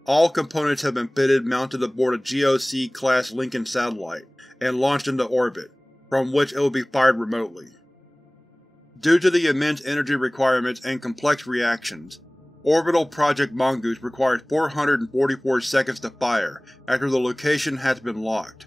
all components have been fitted mounted aboard a GOC-class Lincoln satellite and launched into orbit, from which it will be fired remotely. Due to the immense energy requirements and complex reactions, Orbital Project Mongoose requires 444 seconds to fire after the location has been locked.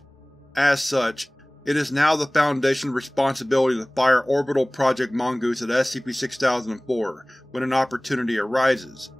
As such, it is now the Foundation's responsibility to fire Orbital Project Mongoose at SCP-6004 when an opportunity arises,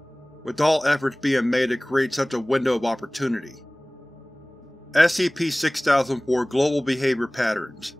with all efforts being made to create such a window of opportunity. SCP-6004 Global Behavior Patterns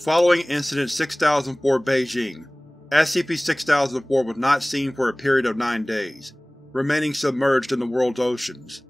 Following Incident 6004 Beijing, SCP-6004 was not seen for a period of nine days, remaining submerged in the world's oceans.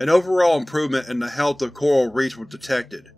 An overall improvement in the health of coral reefs was detected,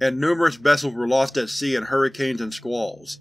and numerous vessels were lost at sea in hurricanes and squalls.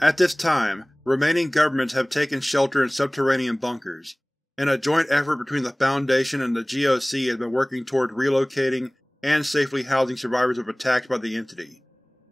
At this time, remaining governments have taken shelter in subterranean bunkers, and a joint effort between the Foundation and the GOC has been working toward relocating and safely housing survivors of attacks by the Entity,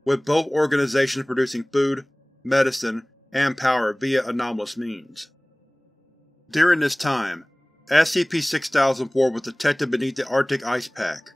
with both organizations producing food, medicine, and power via anomalous means. During this time, SCP-6004 was detected beneath the Arctic ice pack,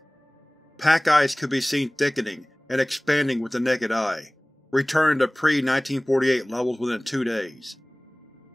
Pack ice could be seen thickening and expanding with the naked eye, returning to pre-1948 levels within two days.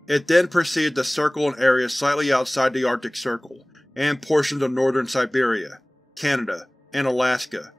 It then proceeded to circle an area slightly outside the Arctic Circle and portions of northern Siberia, Canada, and Alaska,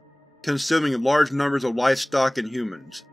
consuming large numbers of livestock and humans.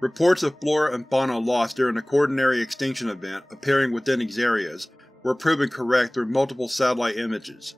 Reports of flora and fauna lost during the Quaternary extinction event appearing within these areas were proven correct through multiple satellite images.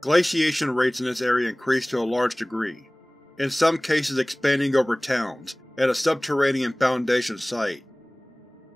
Glaciation rates in this area increased to a large degree, in some cases expanding over towns, at a subterranean Foundation site.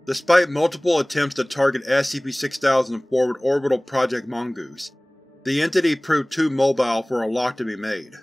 Despite multiple attempts to target SCP-6004 with Orbital Project Mongoose, the entity proved too mobile for a lock to be made.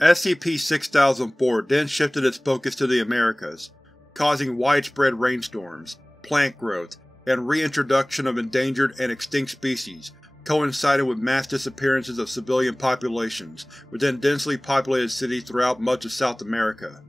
SCP-6004 then shifted its focus to the Americas, causing widespread rainstorms, plant growth, and reintroduction of endangered and extinct species coincided with mass disappearances of civilian populations within densely populated cities throughout much of South America,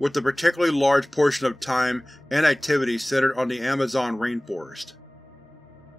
with a particularly large portion of time and activity centered on the Amazon rainforest.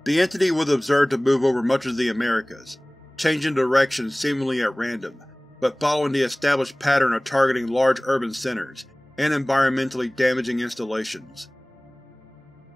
The entity was observed to move over much of the Americas, changing direction seemingly at random, but following the established pattern of targeting large urban centers and environmentally damaging installations.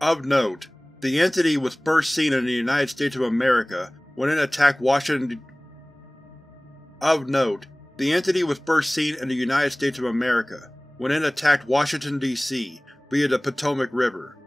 Of note, the entity was first seen in the United States of America when it attacked Washington Of note, the entity was first seen in the United States of America when it attacked Washington, D.C. via the Potomac River.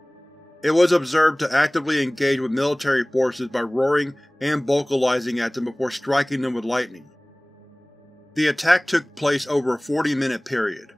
It was observed to actively engage with military forces by roaring and vocalizing at them before striking them with lightning. The attack took place over a 40-minute period,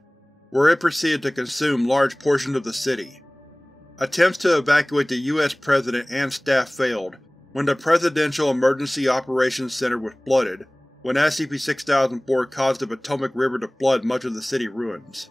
where it proceeded to consume large portions of the city. Attempts to evacuate the U.S. President and staff failed when the Presidential Emergency Operations Center was flooded when SCP-6004 caused the Potomac River to flood much of the city ruins.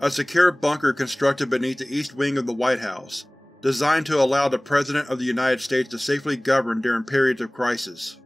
A secure bunker constructed beneath the east wing of the White House, designed to allow the President of the United States to safely govern during periods of crisis.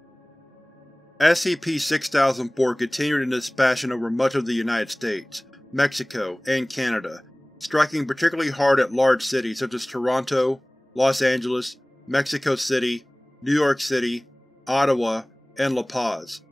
SCP-6004 continued in this fashion over much of the United States, Mexico, and Canada, striking particularly hard at large cities such as Toronto, Los Angeles, Mexico City, New York City, Ottawa, and La Paz.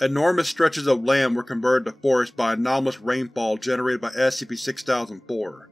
Enormous stretches of land were converted to forest by anomalous rainfall generated by SCP-6004,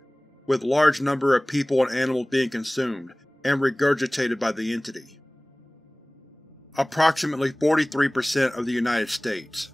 with large number of people and animals being consumed and regurgitated by the entity. Approximately 43% of the United States.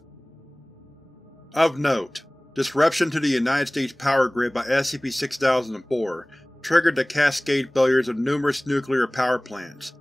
Of note, disruption to the United States power grid by SCP-6004 triggered the cascade failures of numerous nuclear power plants,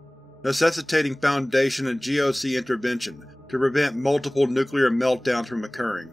necessitating Foundation and GOC intervention to prevent multiple nuclear meltdowns from occurring.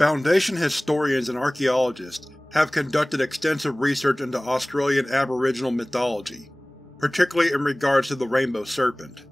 Foundation historians and archaeologists have conducted extensive research into Australian Aboriginal mythology, particularly in regards to the Rainbow Serpent.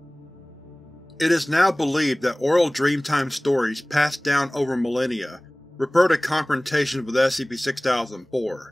It is now believed that oral Dreamtime stories passed down over millennia refer to confrontations with SCP-6004,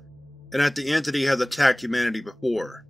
and that the entity has attacked humanity before.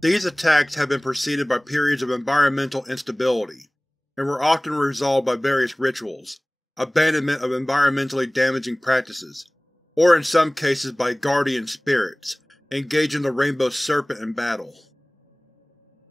These attacks have been preceded by periods of environmental instability, and were often resolved by various rituals, abandonment of environmentally damaging practices, or in some cases by guardian spirits, engaging the Rainbow Serpent in battle.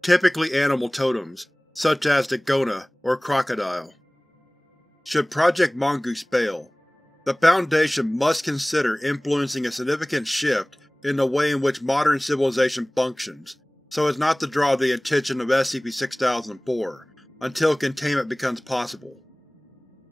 Typically animal totems, such as the goanna or crocodile. Should Project Mongoose fail, the Foundation must consider influencing a significant shift in the way in which modern civilization functions, so as not to draw the attention of SCP-6004 until containment becomes possible.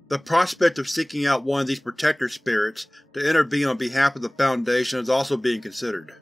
The prospect of seeking out one of these protector spirits to intervene on behalf of the Foundation is also being considered,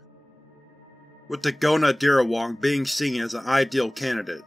with the goanna Dirawong being seen as an ideal candidate.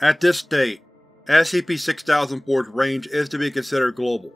At this date, SCP-6004's range is to be considered global.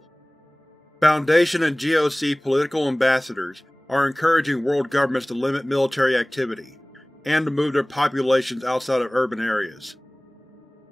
Foundation and GOC political ambassadors are encouraging world governments to limit military activity, and to move their populations outside of urban areas.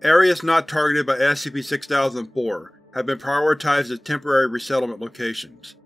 Areas not targeted by SCP-6004 have been prioritized as temporary resettlement locations,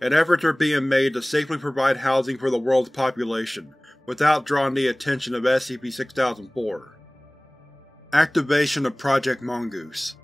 and efforts are being made to safely provide housing for the world's population without drawing the attention of SCP-6004. Activation of Project Mongoose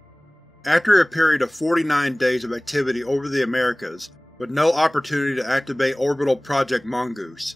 after a period of 49 days of activity over the Americas, with no opportunity to activate Orbital Project Mongoose,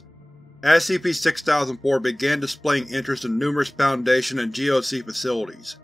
SCP-6004 began displaying interest in numerous Foundation and GOC facilities.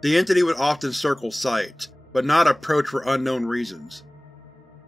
The entity would often circle sites, but not approach for unknown reasons.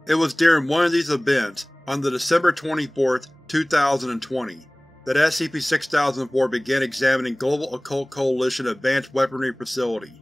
It was during one of these events, on the December 24, 2020, that SCP-6004 began examining Global Occult Coalition Advanced Weaponry Facility,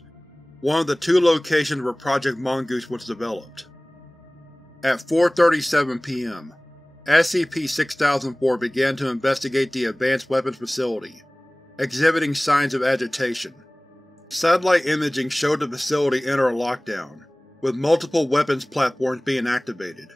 one of the two locations where Project Mongoose was developed. At 4.37 p.m., SCP-6004 began to investigate the Advanced Weapons Facility, exhibiting signs of agitation. Satellite imaging showed the facility enter a lockdown, with multiple weapons platforms being activated,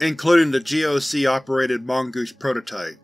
including the GOC-operated Mongoose prototype.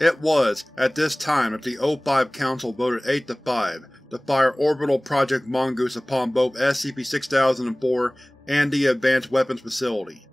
It was, at this time, that the O5 Council voted 8 to 5 to fire Orbital Project Mongoose upon both SCP-6004 and the Advanced Weapons Facility.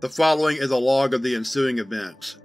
The following is a log of the ensuing events.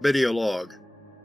Video log.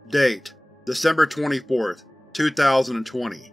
Date: December 24, 2020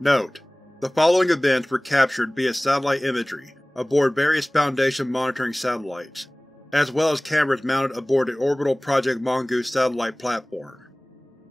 Note: The following events were captured via satellite imagery aboard various Foundation monitoring satellites, as well as cameras mounted aboard the Orbital Project Mongoose satellite platform.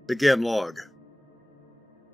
Begin log.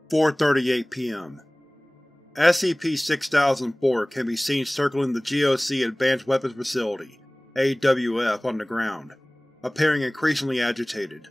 4.38 p.m. SCP-6004 can be seen circling the GOC Advanced Weapons Facility AWF on the ground, appearing increasingly agitated.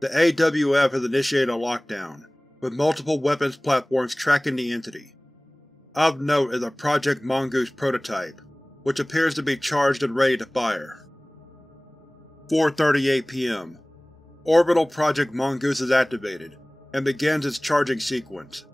The AWF has initiated a lockdown, with multiple weapons platforms tracking the entity. Of note is a Project Mongoose prototype, which appears to be charged and ready to fire. 4.38 p.m. Orbital Project Mongoose is activated, and begins its charging sequence.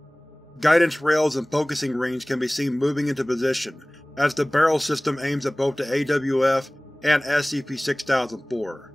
Guidance rails and focusing rings can be seen moving into position as the barrel system aims at both the AWF and SCP-6004.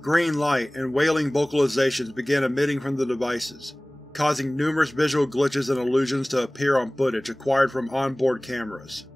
Green light and wailing vocalizations begin emitting from the devices, causing numerous visual glitches and illusions to appear on footage acquired from onboard cameras.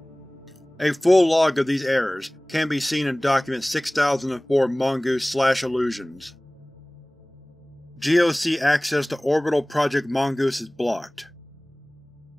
A full log of these errors can be seen in Document 6004 Mongoose-Illusions. GOC access to Orbital Project Mongoose is blocked.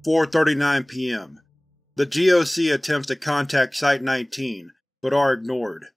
4.39 p.m. The GOC attempts to contact Site-19, but are ignored.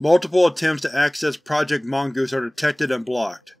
Multiple attempts to access Project Mongoose are detected and blocked.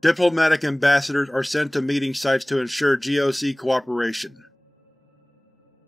Diplomatic ambassadors are sent to meeting sites to ensure GOC cooperation.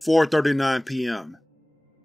4.39 p.m.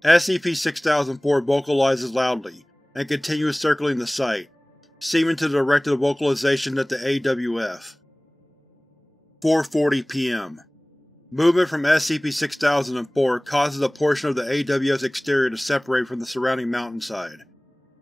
SCP-6004 vocalizes loudly, and continues circling the site, seeming to direct the vocalization at the AWF. 4.40 p.m. Movement from SCP-6004 causes a portion of the AWF's exterior to separate from the surrounding mountainside,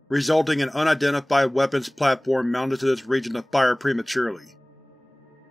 resulting in an unidentified weapons platform mounted to this region to fire prematurely.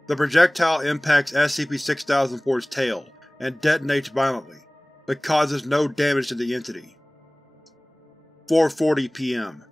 The projectile impacts SCP-6004's tail and detonates violently, but causes no damage to the entity. 4.40 p.m.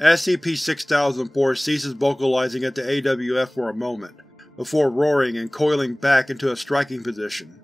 SCP-6004 ceases vocalizing at the AWF for a moment, before roaring and coiling back into a striking position.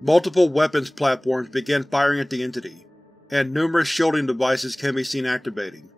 Multiple weapons platforms begin firing at the entity, and numerous shielding devices can be seen activating.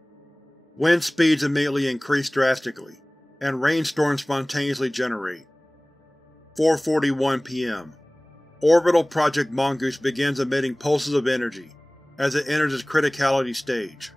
Wind speeds immediately increase drastically, and rainstorms spontaneously generate. 4.41 p.m. Orbital Project Mongoose begins emitting pulses of energy as it enters its criticality stage.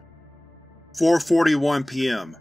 4.41 p.m.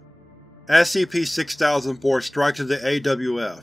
SCP-6004 strikes the AWF,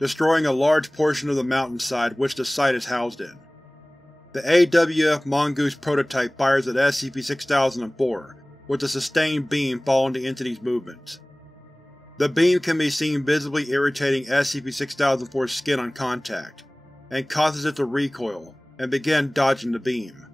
destroying a large portion of the mountainside which the site is housed in. The AWF Mongoose prototype fires at SCP-6004, with a sustained beam following the entity's movements. The beam can be seen visibly irritating SCP-6004's skin on contact, and causes it to recoil and begin dodging the beam,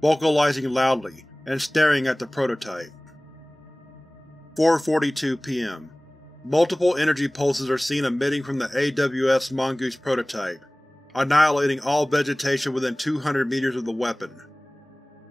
vocalizing loudly and staring at the prototype. 4.42 p.m. Multiple energy pulses are seen emitting from the AWF Mongoose prototype, annihilating all vegetation within 200 meters of the weapon.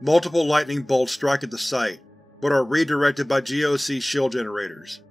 Multiple lightning bolts strike at the site, but are redirected by GOC shield generators.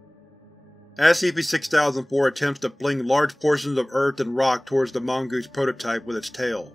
SCP-6004 attempts to fling large portions of earth and rock towards the Mongoose prototype with its tail,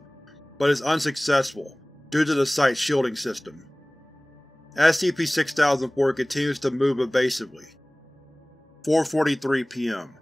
but is unsuccessful due to the site's shielding system. SCP-6004 continues to move evasively. 4.43 p.m.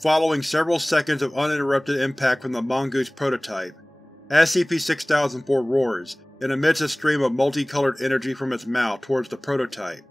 Following several seconds of uninterrupted impact from the Mongoose prototype, SCP-6004 roars and emits a stream of multicolored energy from its mouth towards the prototype,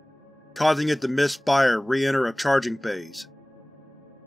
causing it to misfire re-enter a charging phase.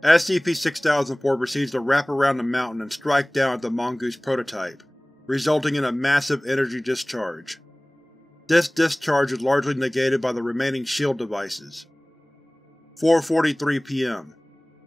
SCP-6004 proceeds to wrap around the mountain and strike down at the Mongoose prototype, resulting in a massive energy discharge. This discharge is largely negated by the remaining shield devices. 4.43 p.m.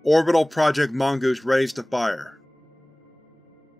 Orbital Project Mongoose readies to fire.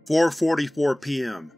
4.44 p.m.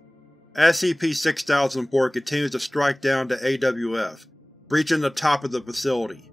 SCP-6004 continues to strike down to AWF, breaching the top of the facility.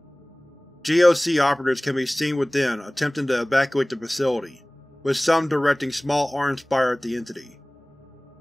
GOC operatives can be seen within attempting to evacuate the facility, with some directing small arms fire at the entity.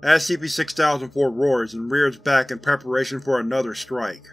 SCP-6004 roars and rears back in preparation for another strike.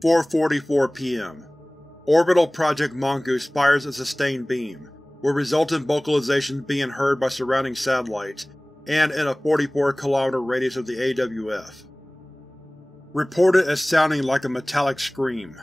4.44 p.m. Orbital Project Mongoose fires a sustained beam, with resultant vocalizations being heard by surrounding satellites and in a 44 km radius of the AWF. Reported as sounding like a metallic scream.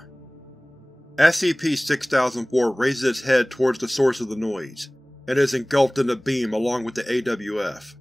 SCP-6004 raises its head towards the source of the noise, and is engulfed in the beam along with the AWF.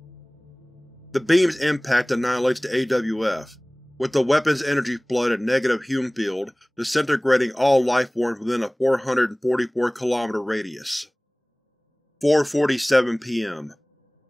The beam's impact annihilates the AWF, with the weapon's energy flood and negative Hume field disintegrating all life forms within a 444 km radius. 4.47 p.m.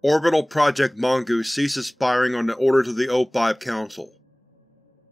Orbital Project Mongoose ceases firing on the orders of the O5 Council.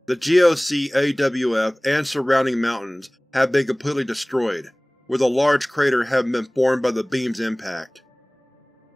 The GOC AWF and surrounding mountains have been completely destroyed, with a large crater having been formed by the beam's impact.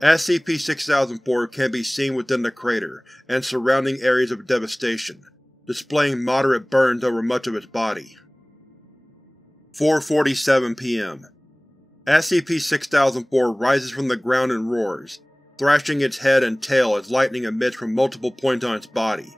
SCP-6004 can be seen within the crater and surrounding areas of devastation, displaying moderate burns over much of its body. 4.47 p.m. SCP-6004 rises from the ground and roars, thrashing its head and tail as lightning emits from multiple points on its body,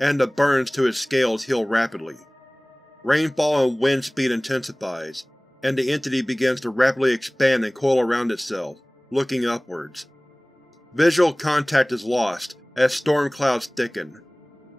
and the burns to its scales heal rapidly. Rainfall and wind speed intensifies, and the entity begins to rapidly expand and coil around itself, looking upwards. Visual contact is lost as storm clouds thicken.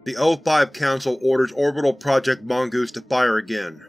The O5 Council orders Orbital Project Mongoose to fire again.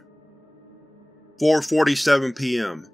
4.47 p.m.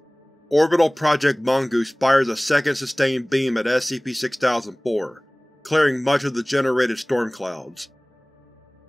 Orbital Project Mongoose fires a second sustained beam at SCP-6004, clearing much of the generated storm clouds.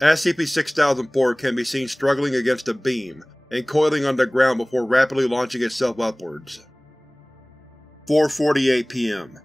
SCP-6004 can be seen struggling against a beam and coiling on the ground before rapidly launching itself upwards. 4.48 p.m.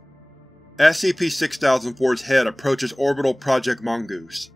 SCP-6004's head approaches Orbital Project Mongoose.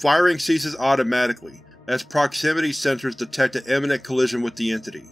Firing ceases automatically, as proximity sensors detect an imminent collision with the entity.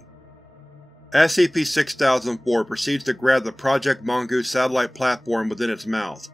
SCP-6004 proceeds to grab the Project Mongoose satellite platform within its mouth,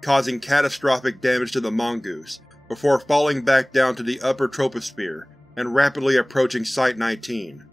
causing catastrophic damage to the Mongoose, before falling back down to the upper troposphere and rapidly approaching Site-19.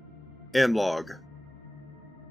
End log.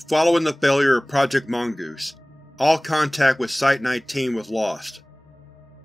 Following the failure of Project Mongoose, all contact with Site-19 was lost.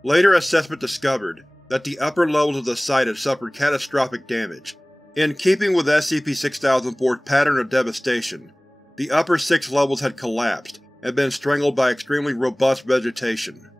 Later assessment discovered that the upper levels of the site had suffered catastrophic damage. In keeping with SCP-6004's pattern of devastation, the upper six levels had collapsed and been strangled by extremely robust vegetation.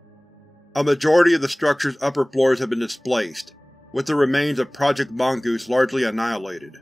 A majority of the structure's upper floors have been displaced, with the remains of Project Mongoose largely annihilated.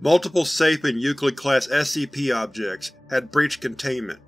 Multiple safe and Euclid-class SCP objects had breached containment,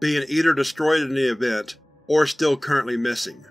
being either destroyed in the event or still currently missing.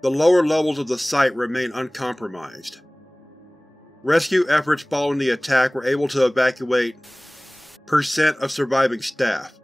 The lower levels of the site remain uncompromised. Rescue efforts following the attack were able to evacuate percent of surviving staff.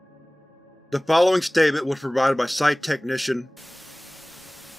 The following statement was provided by Site Technician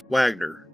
Wagner.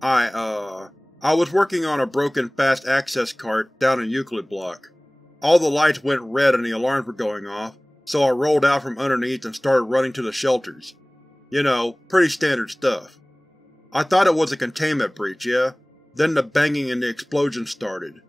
I, uh, I was working on a broken fast access cart down in Euclid Block. All the lights went red and the alarms were going off, so I rolled out from underneath and started running to the shelters. You know, pretty standard stuff. I thought it was a containment breach, yeah? Then the banging and the explosion started.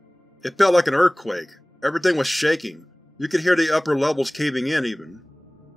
It felt like an earthquake. Everything was shaking. You could hear the upper levels caving in, even.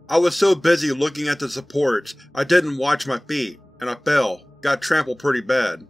I was so busy looking at the supports, I didn't watch my feet, and I fell, got trampled pretty bad.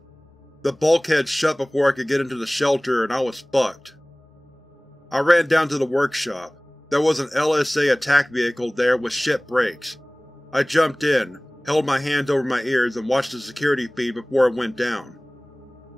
The bulkhead shut before I could get into the shelter and I was fucked. I ran down to the workshop. There was an LSA attack vehicle there with shit brakes. I jumped in, held my hands over my ears and watched the security feed before it went down.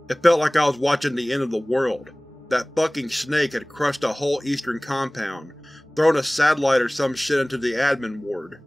It felt like I was watching the end of the world. That fucking snake had crushed a whole eastern compound, thrown a satellite or some shit into the admin ward.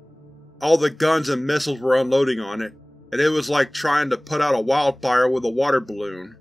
All the guns and missiles were unloading on it, and it was like trying to put out a wildfire with a water balloon.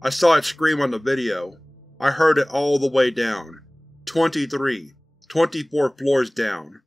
I saw it scream on the video. I heard it all the way down. 23, 24 floors down.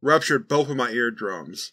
Ruptured both of my eardrums.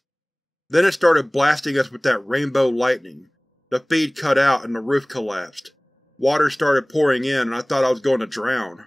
Then it started blasting us with that rainbow lightning. The feed cut out and the roof collapsed. Water started pouring in and I thought I was going to drown.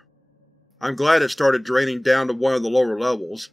I'm glad it started draining down to one of the lower levels.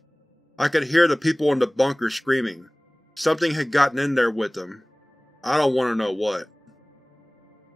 I could hear the people in the bunker screaming. Something had gotten in there with them. I don't want to know what.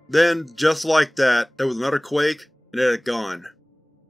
Then, just like that, there was another quake, and it had gone.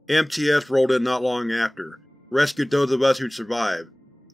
MTF rolled in not long after, rescued those of us who'd survived,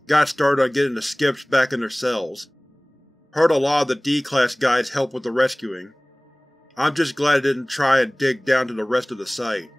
got started on getting the skips back in their cells. Heard a lot of the D-Class guys help with the rescuing. I'm just glad I didn't try and dig down to the rest of the site.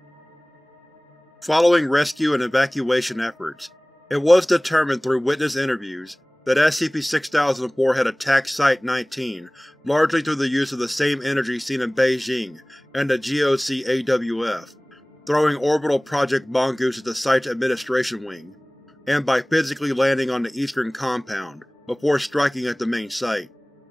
Following rescue and evacuation efforts, it was determined through witness interviews that SCP-6004 had attacked Site-19 largely through the use of the same energy seen in Beijing and the GOC-AWF, throwing orbital Project Mongoose at the site's administration wing, and by physically landing on the eastern compound, before striking at the main site.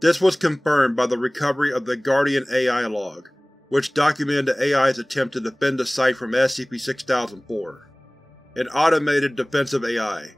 This was confirmed by the recovery of the Guardian AI log, which documented the AI's attempt to defend the site from SCP-6004. An automated defensive AI,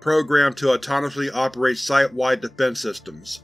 programmed to autonomously operate site-wide defense systems.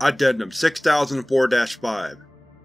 Addendum 6004-5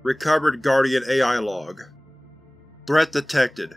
Recovered Guardian AI Log Threat detected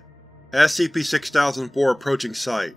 SCP-6004 approaching Site.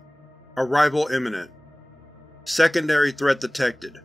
Arrival imminent. Secondary threat detected.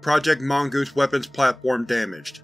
Project Mongoose weapons platform damaged.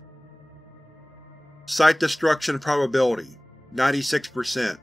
Site destruction probability 96%.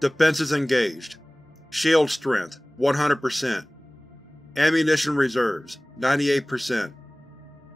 Defenses engaged. Shield strength 100%. Ammunition reserves 98%.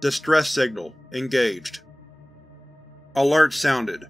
Distress signal engaged. Alert sounded.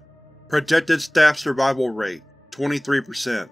Projected staff survival rate 23%.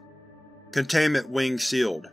Containment wing sealed.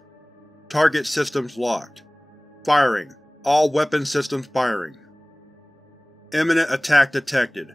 Target systems locked. Firing. All weapon systems firing. Imminent attack detected.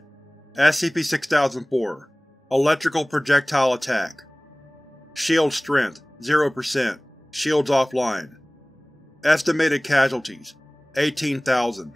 SCP-6004 Electrical projectile attack. Shield strength 0%. Shields offline. Estimated casualties 18,000.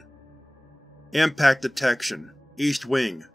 Impact detection East Wing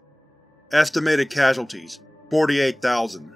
Estimated casualties 48,000.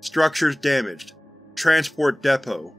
Structures damaged. Transport depot.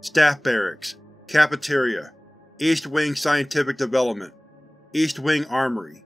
Staff barracks. Cafeteria. East Wing Scientific Development. East Wing Armory.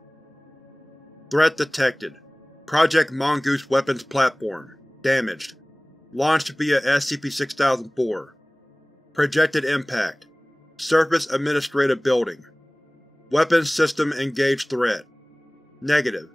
Threat detected. Project Mongoose weapons platform. Damaged. Launched via SCP-6004 Projected Impact Surface Administrative Building Weapons System Engaged Threat Negative.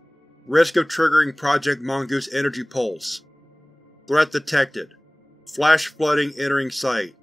Risk of triggering Project Mongoose Energy Pulse Threat detected. Flash flooding entering site.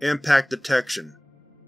Impact detection.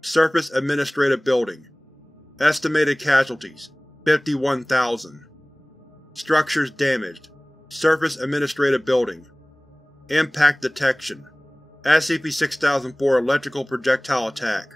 Surface Administrative Building. Estimated casualties 51,000. Structures damaged. Surface Administrative Building. Impact detection. SCP-6004 Electrical Projectile Attack.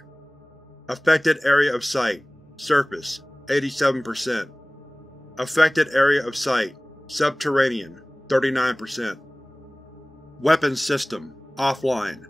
Affected Area of Site Surface 87%. Affected Area of Site Subterranean 39%. Weapons System Offline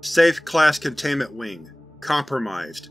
Safe Class Containment Wing Compromised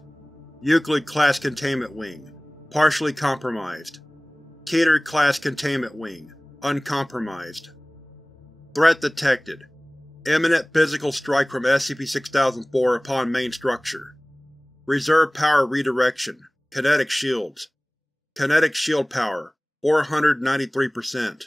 Euclid Class Containment Wing Partially compromised Keter Class Containment Wing Uncompromised Threat detected. Imminent physical strike from SCP-6004 upon main structure. Reserve power redirection. Kinetic shields. Kinetic shield power 493%.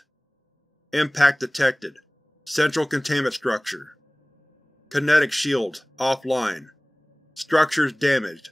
Impact detected. Central containment structure. Kinetic shields offline. Structures damaged.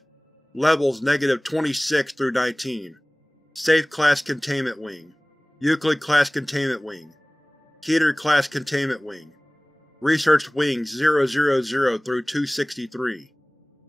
Levels negative 26 through 19. Safe Class Containment Wing. Euclid Class Containment Wing. Keter Class Containment Wing. Research Wing 000 through 263.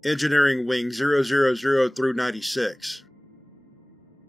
Engineering Wing 000 through 96.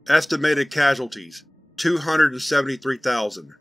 Estimated casualties 273,000.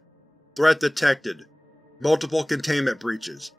Threat detected. Multiple containment breaches.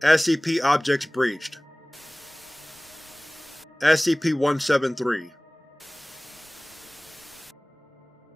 SCP objects breached. SCP-173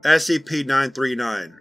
SCP-939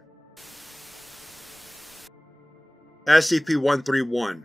SCP-131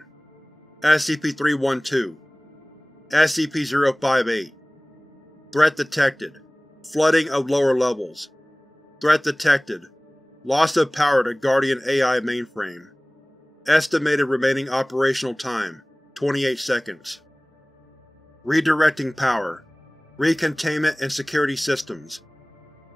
SCP-312 SCP-058 Threat detected. Flooding of lower levels. Threat detected. Loss of power to Guardian AI mainframe. Estimated remaining operational time 28 seconds. Redirecting power. Recontainment and security systems.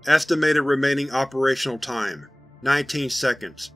Estimated remaining operational time 19 seconds.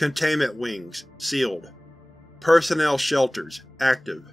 Containment wings sealed. Personnel shelters active.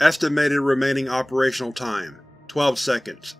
Estimated remaining operational time 12 seconds.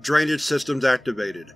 Drainage systems activated.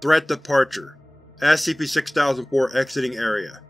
Threat departure. SCP-6004 exiting area.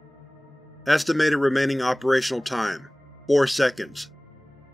Estimated remaining operational time 4 seconds.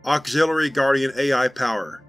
Auxiliary Guardian AI power.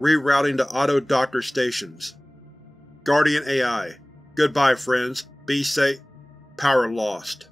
Rerouting to Auto Doctor stations. Guardian AI. Goodbye friends. Be safe. Power lost.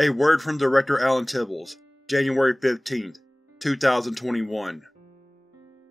A word from Director Alan Tibbles, January 15, 2021.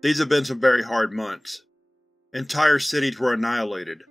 These have been some very hard months. Entire cities were annihilated.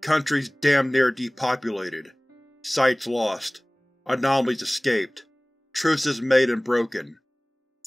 Countries damn near depopulated. Sites lost. Anomalies escaped. Truces made and broken.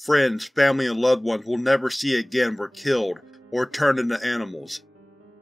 Friends, family, and loved ones we'll never see again were killed or turned into animals.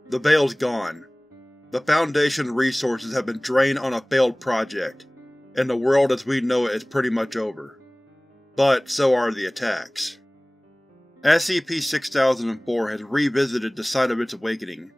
The Veil's gone. The Foundation's resources have been drained on a failed project, and the world as we know it is pretty much over. But so are the attacks. SCP-6004 has revisited the site of its awakening.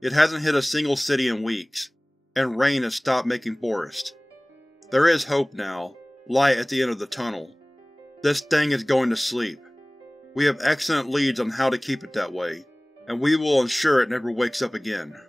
It hasn't hit a single city in weeks, and rain has stopped making forests. There is hope now, light at the end of the tunnel. This thing is going to sleep. We have excellent leads on how to keep it that way, and we will ensure it never wakes up again.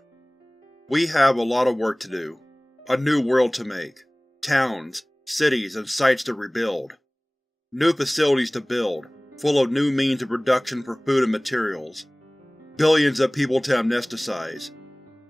We have a lot of work to do, a new world to make, towns, cities, and sites to rebuild. New facilities to build, full of new means of production for food and materials. Billions of people to amnesticize.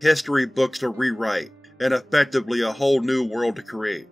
History books to rewrite, and effectively a whole new world to create.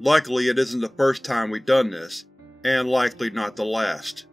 Luckily it isn't the first time we've done this, and likely not the last.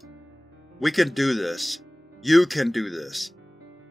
We can do this. You can do this.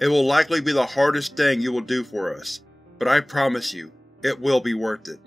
It will likely be the hardest thing you will do for us, but I promise you, it will be worth it.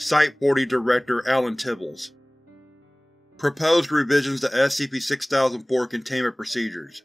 Site-40 Director Alan Tibbles Proposed revisions to SCP-6004 containment procedures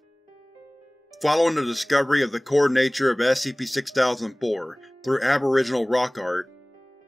Following the discovery of the core nature of SCP-6004 through aboriginal rock art,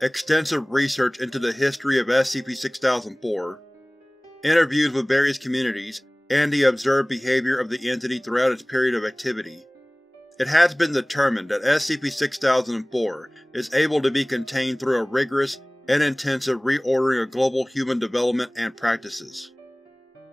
extensive research into the history of SCP-6004, interviews with various communities, and the observed behavior of the entity throughout its period of activity. It has been determined that SCP-6004 is able to be contained through a rigorous and intensive reordering of global human development and practices,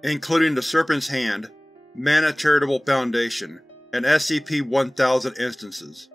including the Serpent's Hand, Manna Charitable Foundation, and SCP-1000 instances,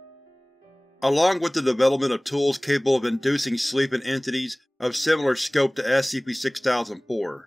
along with the development of tools capable of inducing sleep in entities of similar scope to SCP-6004.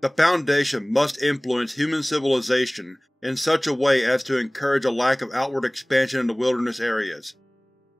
The Foundation must influence human civilization in such a way as to encourage a lack of outward expansion into wilderness areas,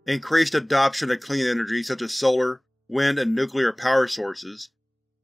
increased adoption of clean energy such as solar, wind, and nuclear power sources,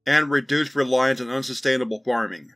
and reduced reliance on unsustainable farming.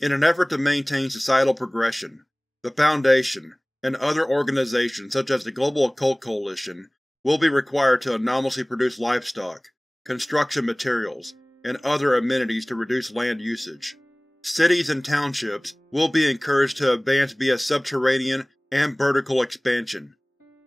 In an effort to maintain societal progression, the Foundation, and other organizations such as the Global Occult Coalition, will be required to anomalously produce livestock, construction materials, and other amenities to reduce land usage. Cities and townships will be encouraged to advance via subterranean and vertical expansion,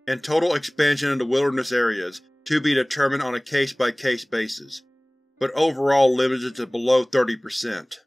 and total expansion into wilderness areas to be determined on a case-by-case -case basis, but overall limited to below 30%.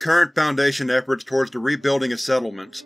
Current Foundation efforts towards the rebuilding of settlements,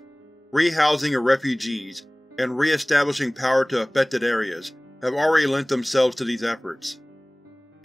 rehousing of refugees, and re-establishing power to affected areas have already lent themselves to these efforts.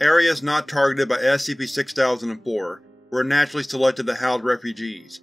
Areas not targeted by SCP-6004 were naturally selected to house refugees,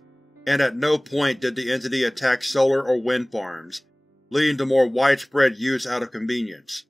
and at no point did the entity attack solar or wind farms, leading to more widespread use out of convenience.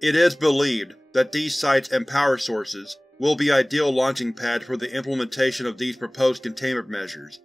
It is believed that these sites and power sources will be ideal launching pads for the implementation of these proposed containment measures,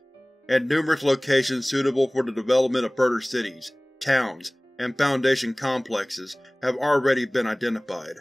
and numerous locations suitable for the development of further cities, towns, and Foundation complexes have already been identified.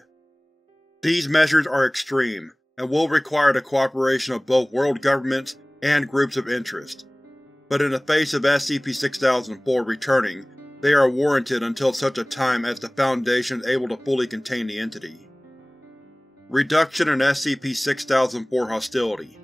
These measures are extreme, and will require the cooperation of both world governments and groups of interest. But in the face of SCP-6004 returning, they are warranted until such a time as the Foundation is able to fully contain the entity. Reduction in SCP-6004 Hostility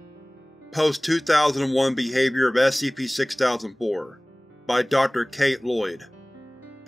Post-2001 Behavior of SCP-6004 by Dr. Kate Lloyd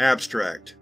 Abstract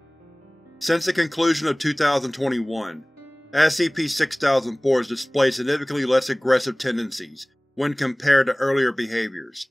Since the conclusion of 2021, SCP-6004 has displayed significantly less aggressive tendencies when compared to earlier behaviors.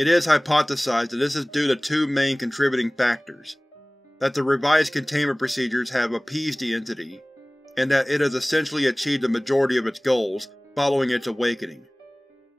It is hypothesized that this is due to two main contributing factors, that the revised containment procedures have appeased the entity, and that it has essentially achieved the majority of its goals following its awakening.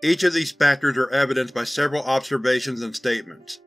Each of these factors are evidenced by several observations and statements.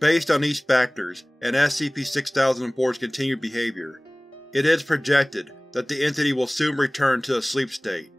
Based on these factors, and SCP-6004's continued behavior, it is projected that the entity will soon return to a sleep state.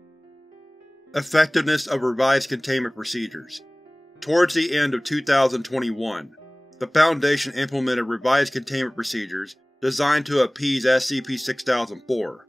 Effectiveness of revised containment procedures Towards the end of 2021, the Foundation implemented revised containment procedures designed to appease SCP-6004,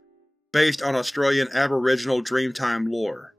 based on Australian Aboriginal Dreamtime lore.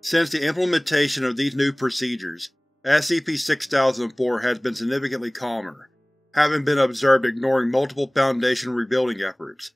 Since the implementation of these new procedures, SCP-6004 has been significantly calmer, having been observed ignoring multiple Foundation rebuilding efforts,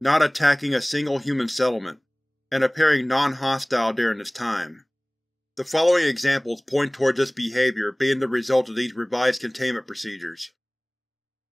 not attacking a single human settlement, and appearing non-hostile during this time. The following examples point towards this behavior being the result of these revised containment procedures.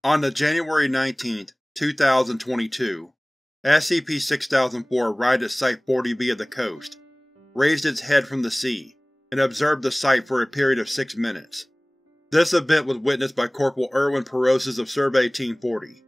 On the January 19, 2022, SCP-6004 arrived at Site-40B of the coast, raised its head from the sea, and observed the site for a period of six minutes. This event was witnessed by Corporal Erwin Perosis of Survey Team 40,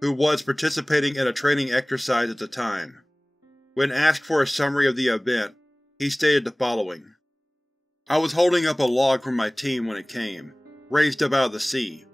who was participating in a training exercise at the time. When asked for a summary of the event, he stated the following. I was holding up a log for my team when it came, raised up out of the sea.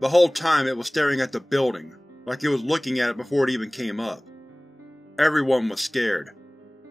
The whole time it was staring at the building, like it was looking at it before it even came up. Everyone was scared.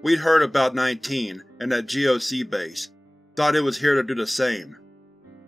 We'd heard about 19 and that GOC base, thought it was here to do the same.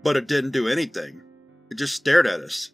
But it didn't do anything. It just stared at us.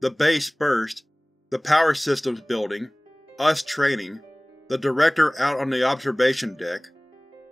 The base first, the power systems building, us training, the director out on the observation deck,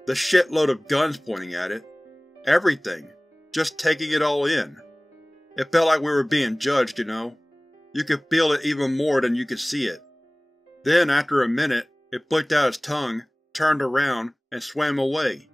the shitload of guns pointing at it, everything, just taking it all in. It felt like we were being judged, you know. You could feel it even more than you could see it. Then, after a minute, it flicked out its tongue, turned around, and swam away.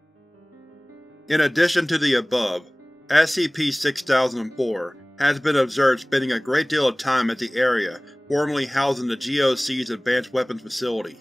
In addition to the above, SCP-6004 has been observed spending a great deal of time at the area formerly housing the GOC's Advanced Weapons Facility.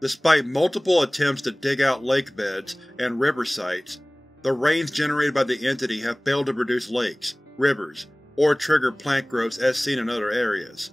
Despite multiple attempts to dig out lake beds and river sites, the rains generated by the entity have failed to produce lakes, rivers, or trigger plant growths as seen in other areas,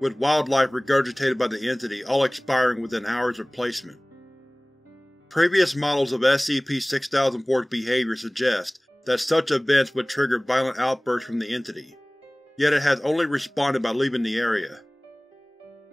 with wildlife regurgitated by the entity all expiring within hours of placement. Previous models of SCP-6004's behavior suggest that such events would trigger violent outbursts from the entity, yet it has only responded by leaving the area.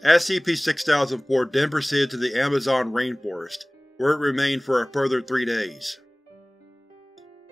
SCP-6004 then proceeded to the Amazon rainforest, where it remained for a further three days.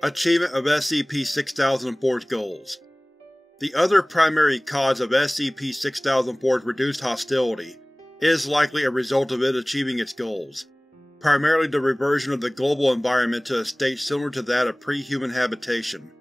Achievement of SCP-6004's Goals The other primary cause of SCP-6004's reduced hostility is likely a result of it achieving its goals, primarily the reversion of the global environment to a state similar to that of pre-human habitation,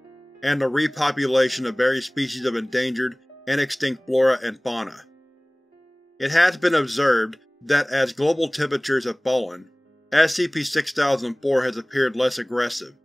and the repopulation of various species of endangered and extinct flora and fauna. It has been observed that as global temperatures have fallen, SCP-6004 has appeared less aggressive.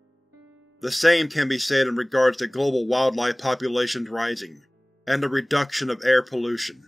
The same can be said in regards to global wildlife populations rising, and the reduction of air pollution.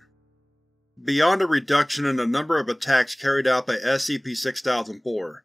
Beyond a reduction in the number of attacks carried out by SCP-6004,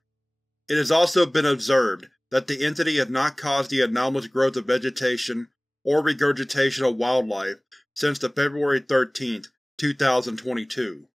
it has also been observed that the entity has not caused the anomalous growth of vegetation or regurgitation of wildlife since the February 13, 2022.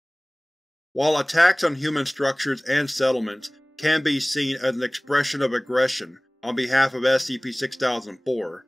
While attacks on human structures and settlements can be seen as an expression of aggression on behalf of SCP-6004,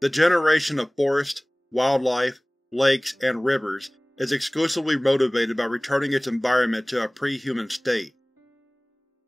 the generation of forest, wildlife, lakes, and rivers is exclusively motivated by returning its environment to a pre-human state.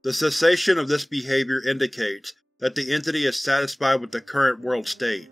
The cessation of this behavior indicates that the entity is satisfied with the current world state.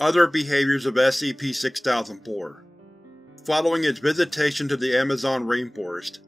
Other behaviors of SCP-6004 Following its visitation to the Amazon rainforest,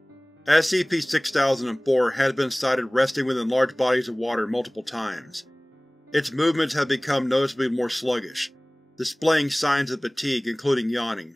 SCP-6004 has been sighted resting within large bodies of water multiple times. Its movements have become noticeably more sluggish, displaying signs of fatigue including yawning.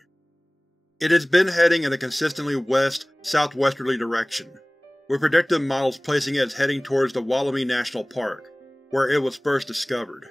It has been heading in a consistently west-southwesterly direction, with predictive models placing it as heading towards the Wollemi National Park, where it was first discovered.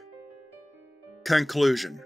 Conclusion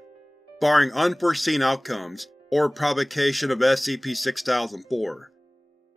Barring unforeseen outcomes, or provocation of SCP-6004.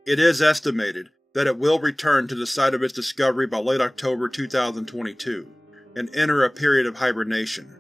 It is estimated that it will return to the site of its discovery by late October 2022, and enter a period of hibernation.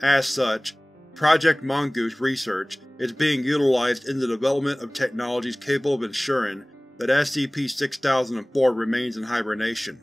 As such, Project Mongoose research is being utilized in the development of technologies capable of ensuring that SCP-6004 remains in hibernation,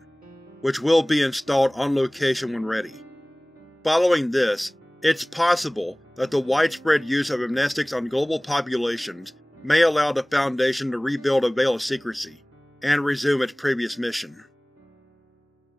which will be installed on location when ready. Following this, it's possible that the widespread use of amnestics on global populations may allow the Foundation to rebuild a veil of secrecy, and resume its previous mission.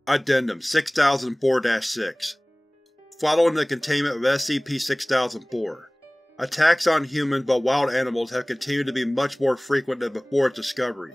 Addendum 6004-6 Following the containment of SCP-6004, attacks on humans by wild animals have continued to be much more frequent than before its discovery.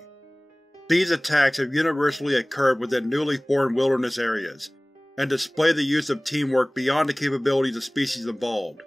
These attacks have universally occurred within newly formed wilderness areas, and display the use of teamwork beyond the capabilities of species involved,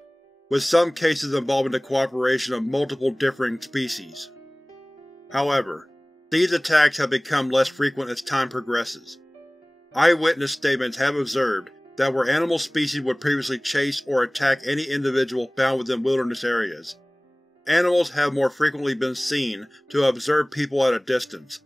with some cases involving the cooperation of multiple differing species. However, these attacks have become less frequent as time progresses. Eyewitness statements have observed that where animal species would previously chase or attack any individual found within wilderness areas, animals have more frequently been seen to observe people at a distance,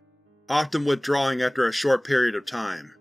often withdrawing after a short period of time.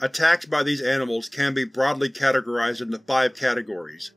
Attacks by these animals can be broadly categorized into five categories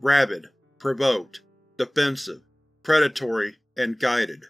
rabid, provoked, defensive, predatory, and guided.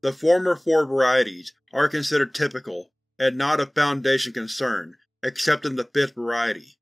The former four varieties are considered typical and not a Foundation concern, except in the fifth variety.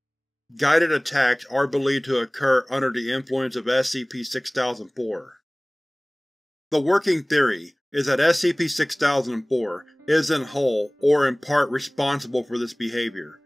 Guided attacks are believed to occur under the influence of SCP-6004. The working theory is that SCP-6004 is in whole or in part responsible for this behavior,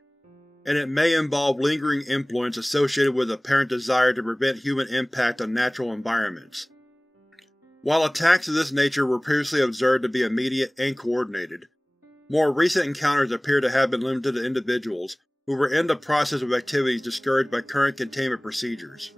and it may involve lingering influence associated with apparent desire to prevent human impact on natural environments. While attacks of this nature were previously observed to be immediate and coordinated, more recent encounters appear to have been limited to individuals who were in the process of activities discouraged by current containment procedures,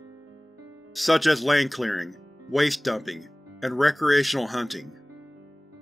such as land clearing, waste dumping, and recreational hunting.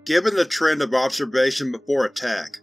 Given the trend of observation before attack,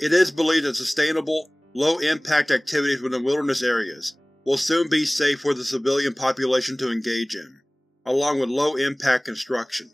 it is believed that sustainable low-impact activities within wilderness areas will soon be safe for the civilian population to engage in, along with low-impact construction.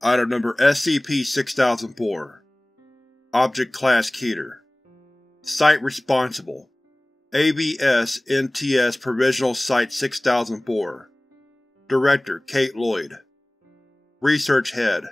Item number SCP-6004 Object Class Keter. Site Responsible. ABS-NTS Provisional Site 6004 Director Kate Lloyd. Research Head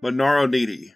Monaro Needy.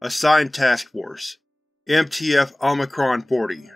Assigned Task Force MTF Omicron 40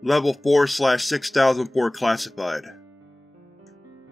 Level 4-6004 Classified.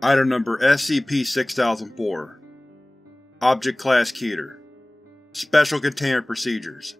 Item Number SCP-6004 Object Class Keter. Special Containment Procedures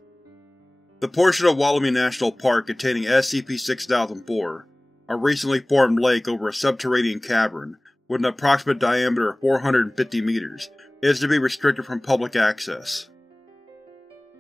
The portion of Wollemi National Park containing SCP-6004, a recently formed lake over a subterranean cavern with an approximate diameter of 450 meters, is to be restricted from public access.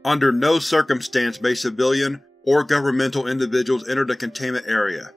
Under no circumstance may civilian or governmental individuals enter the containment area.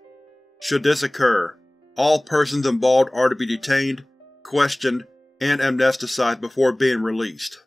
Should this occur, all persons involved are to be detained, questioned, and amnesticized before being released.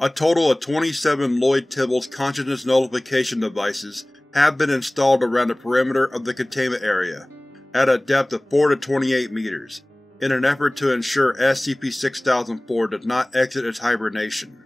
A total of 27 Lloyd Tibbles consciousness nullification devices have been installed around the perimeter of the containment area, at a depth of 4 to 28 meters, in an effort to ensure SCP-6004 does not exit its hibernation.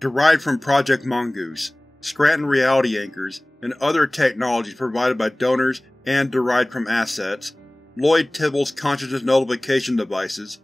Derived from Project Mongoose, Scranton Reality Anchors, and other technologies provided by donors and derived from assets, Lloyd Tibbles Consciousness Nullification Devices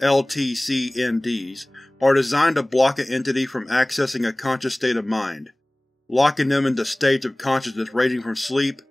LTCNDs, are designed to block an entity from accessing a conscious state of mind, locking them into states of consciousness ranging from sleep,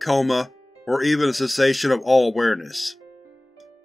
coma, or even a cessation of all awareness.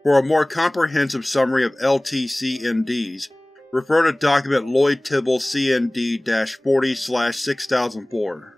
For a more comprehensive summary of LTCNDs, refer to document Lloyd Tibble CND-40-6004.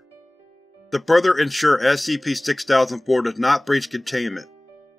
To further ensure SCP-6004 does not breach containment,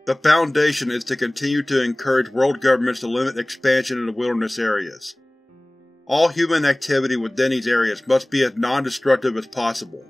the Foundation is to continue to encourage world governments to limit expansion into wilderness areas. All human activity within these areas must be as non-destructive as possible.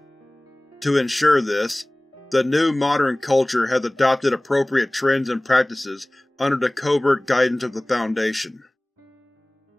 To ensure this, the new modern culture has adopted appropriate trends and practices under the covert guidance of the Foundation.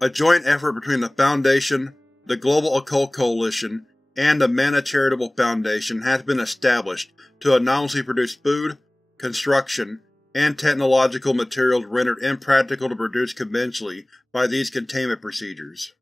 A joint effort between the Foundation, the Global Occult Coalition, and the Manna Charitable Foundation has been established to anonymously produce food, construction, and technological materials rendered impractical to produce conventionally by these containment procedures.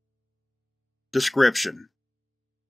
Description: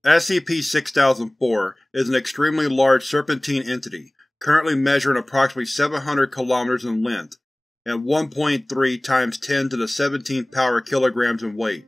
SCP-6004 is an extremely large serpentine entity, currently measuring approximately 700 km in length and 1.3 times 10 to the 17th power kilograms in weight,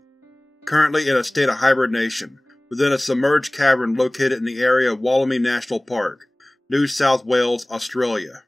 currently in a state of hibernation within a submerged cavern located in the area of Wollemi National Park, New South Wales, Australia.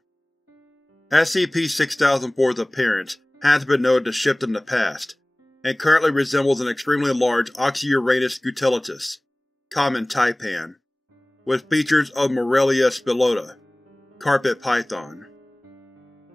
SCP-6004's appearance has been noted to shift in the past, and currently resembles an extremely large Oxyuranus scutellatus, common taipan, with features of Morelia spilota, carpet python.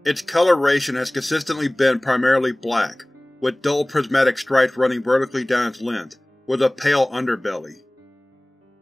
Its coloration has consistently been primarily black, with dull prismatic stripes running vertically down its length, with a pale underbelly.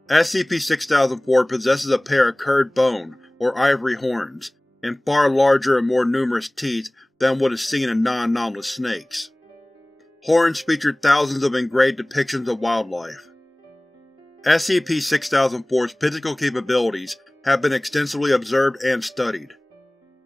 SCP-6004 possesses a pair of curved bone, or ivory horns, and far larger and more numerous teeth than what is seen in non-anomalous snakes. Horns feature thousands of engraved depictions of wildlife. SCP-6004's physical capabilities have been extensively observed and studied.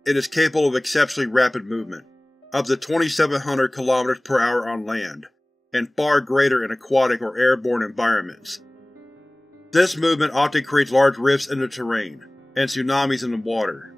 It is capable of exceptionally rapid movement, up to 2700 km per hour on land, and far greater in aquatic or airborne environments. This movement often creates large rifts in the terrain, and tsunamis in the water.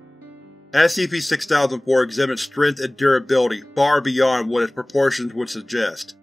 SCP-6004 exhibits strength and durability far beyond what its proportions would suggest,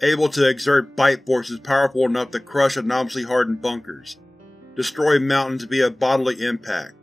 able to exert bite forces powerful enough to crush anomalously hardened bunkers, destroy mountains via bodily impact,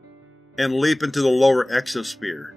and leap into the lower exosphere.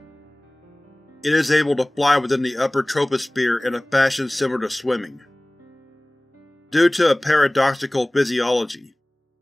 It is able to fly within the upper troposphere in a fashion similar to swimming. Due to a paradoxical physiology,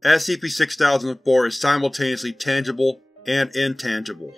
SCP-6004 is simultaneously tangible and intangible.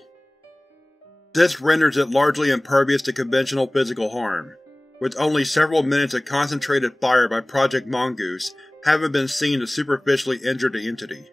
This renders it largely impervious to conventional physical harm, with only several minutes of concentrated fire by Project Mongoose having been seen to superficially injure the entity.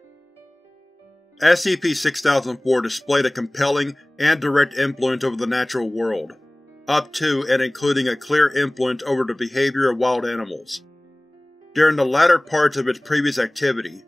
SCP-6004 displayed a compelling and direct influence over the natural world, up to and including a clear influence over the behavior of wild animals. During the latter parts of its previous activity,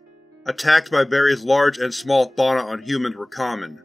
attacks by various large and small fauna on humans were common.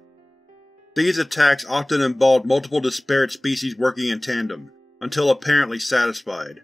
These attacks often involved multiple disparate species working in tandem, until apparently satisfied.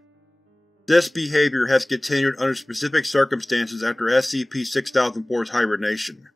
This behavior has continued under specific circumstances after SCP-6004's hibernation,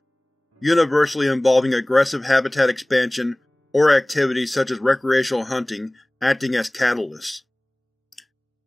universally involving aggressive habitat expansion or activities such as recreational hunting acting as catalysts.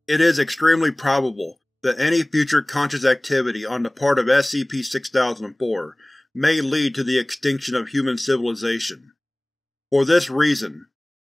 It is extremely probable that any future conscious activity on the part of SCP-6004 may lead to the extinction of human civilization. For this reason,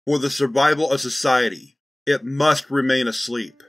for the survival of society, it must remain asleep.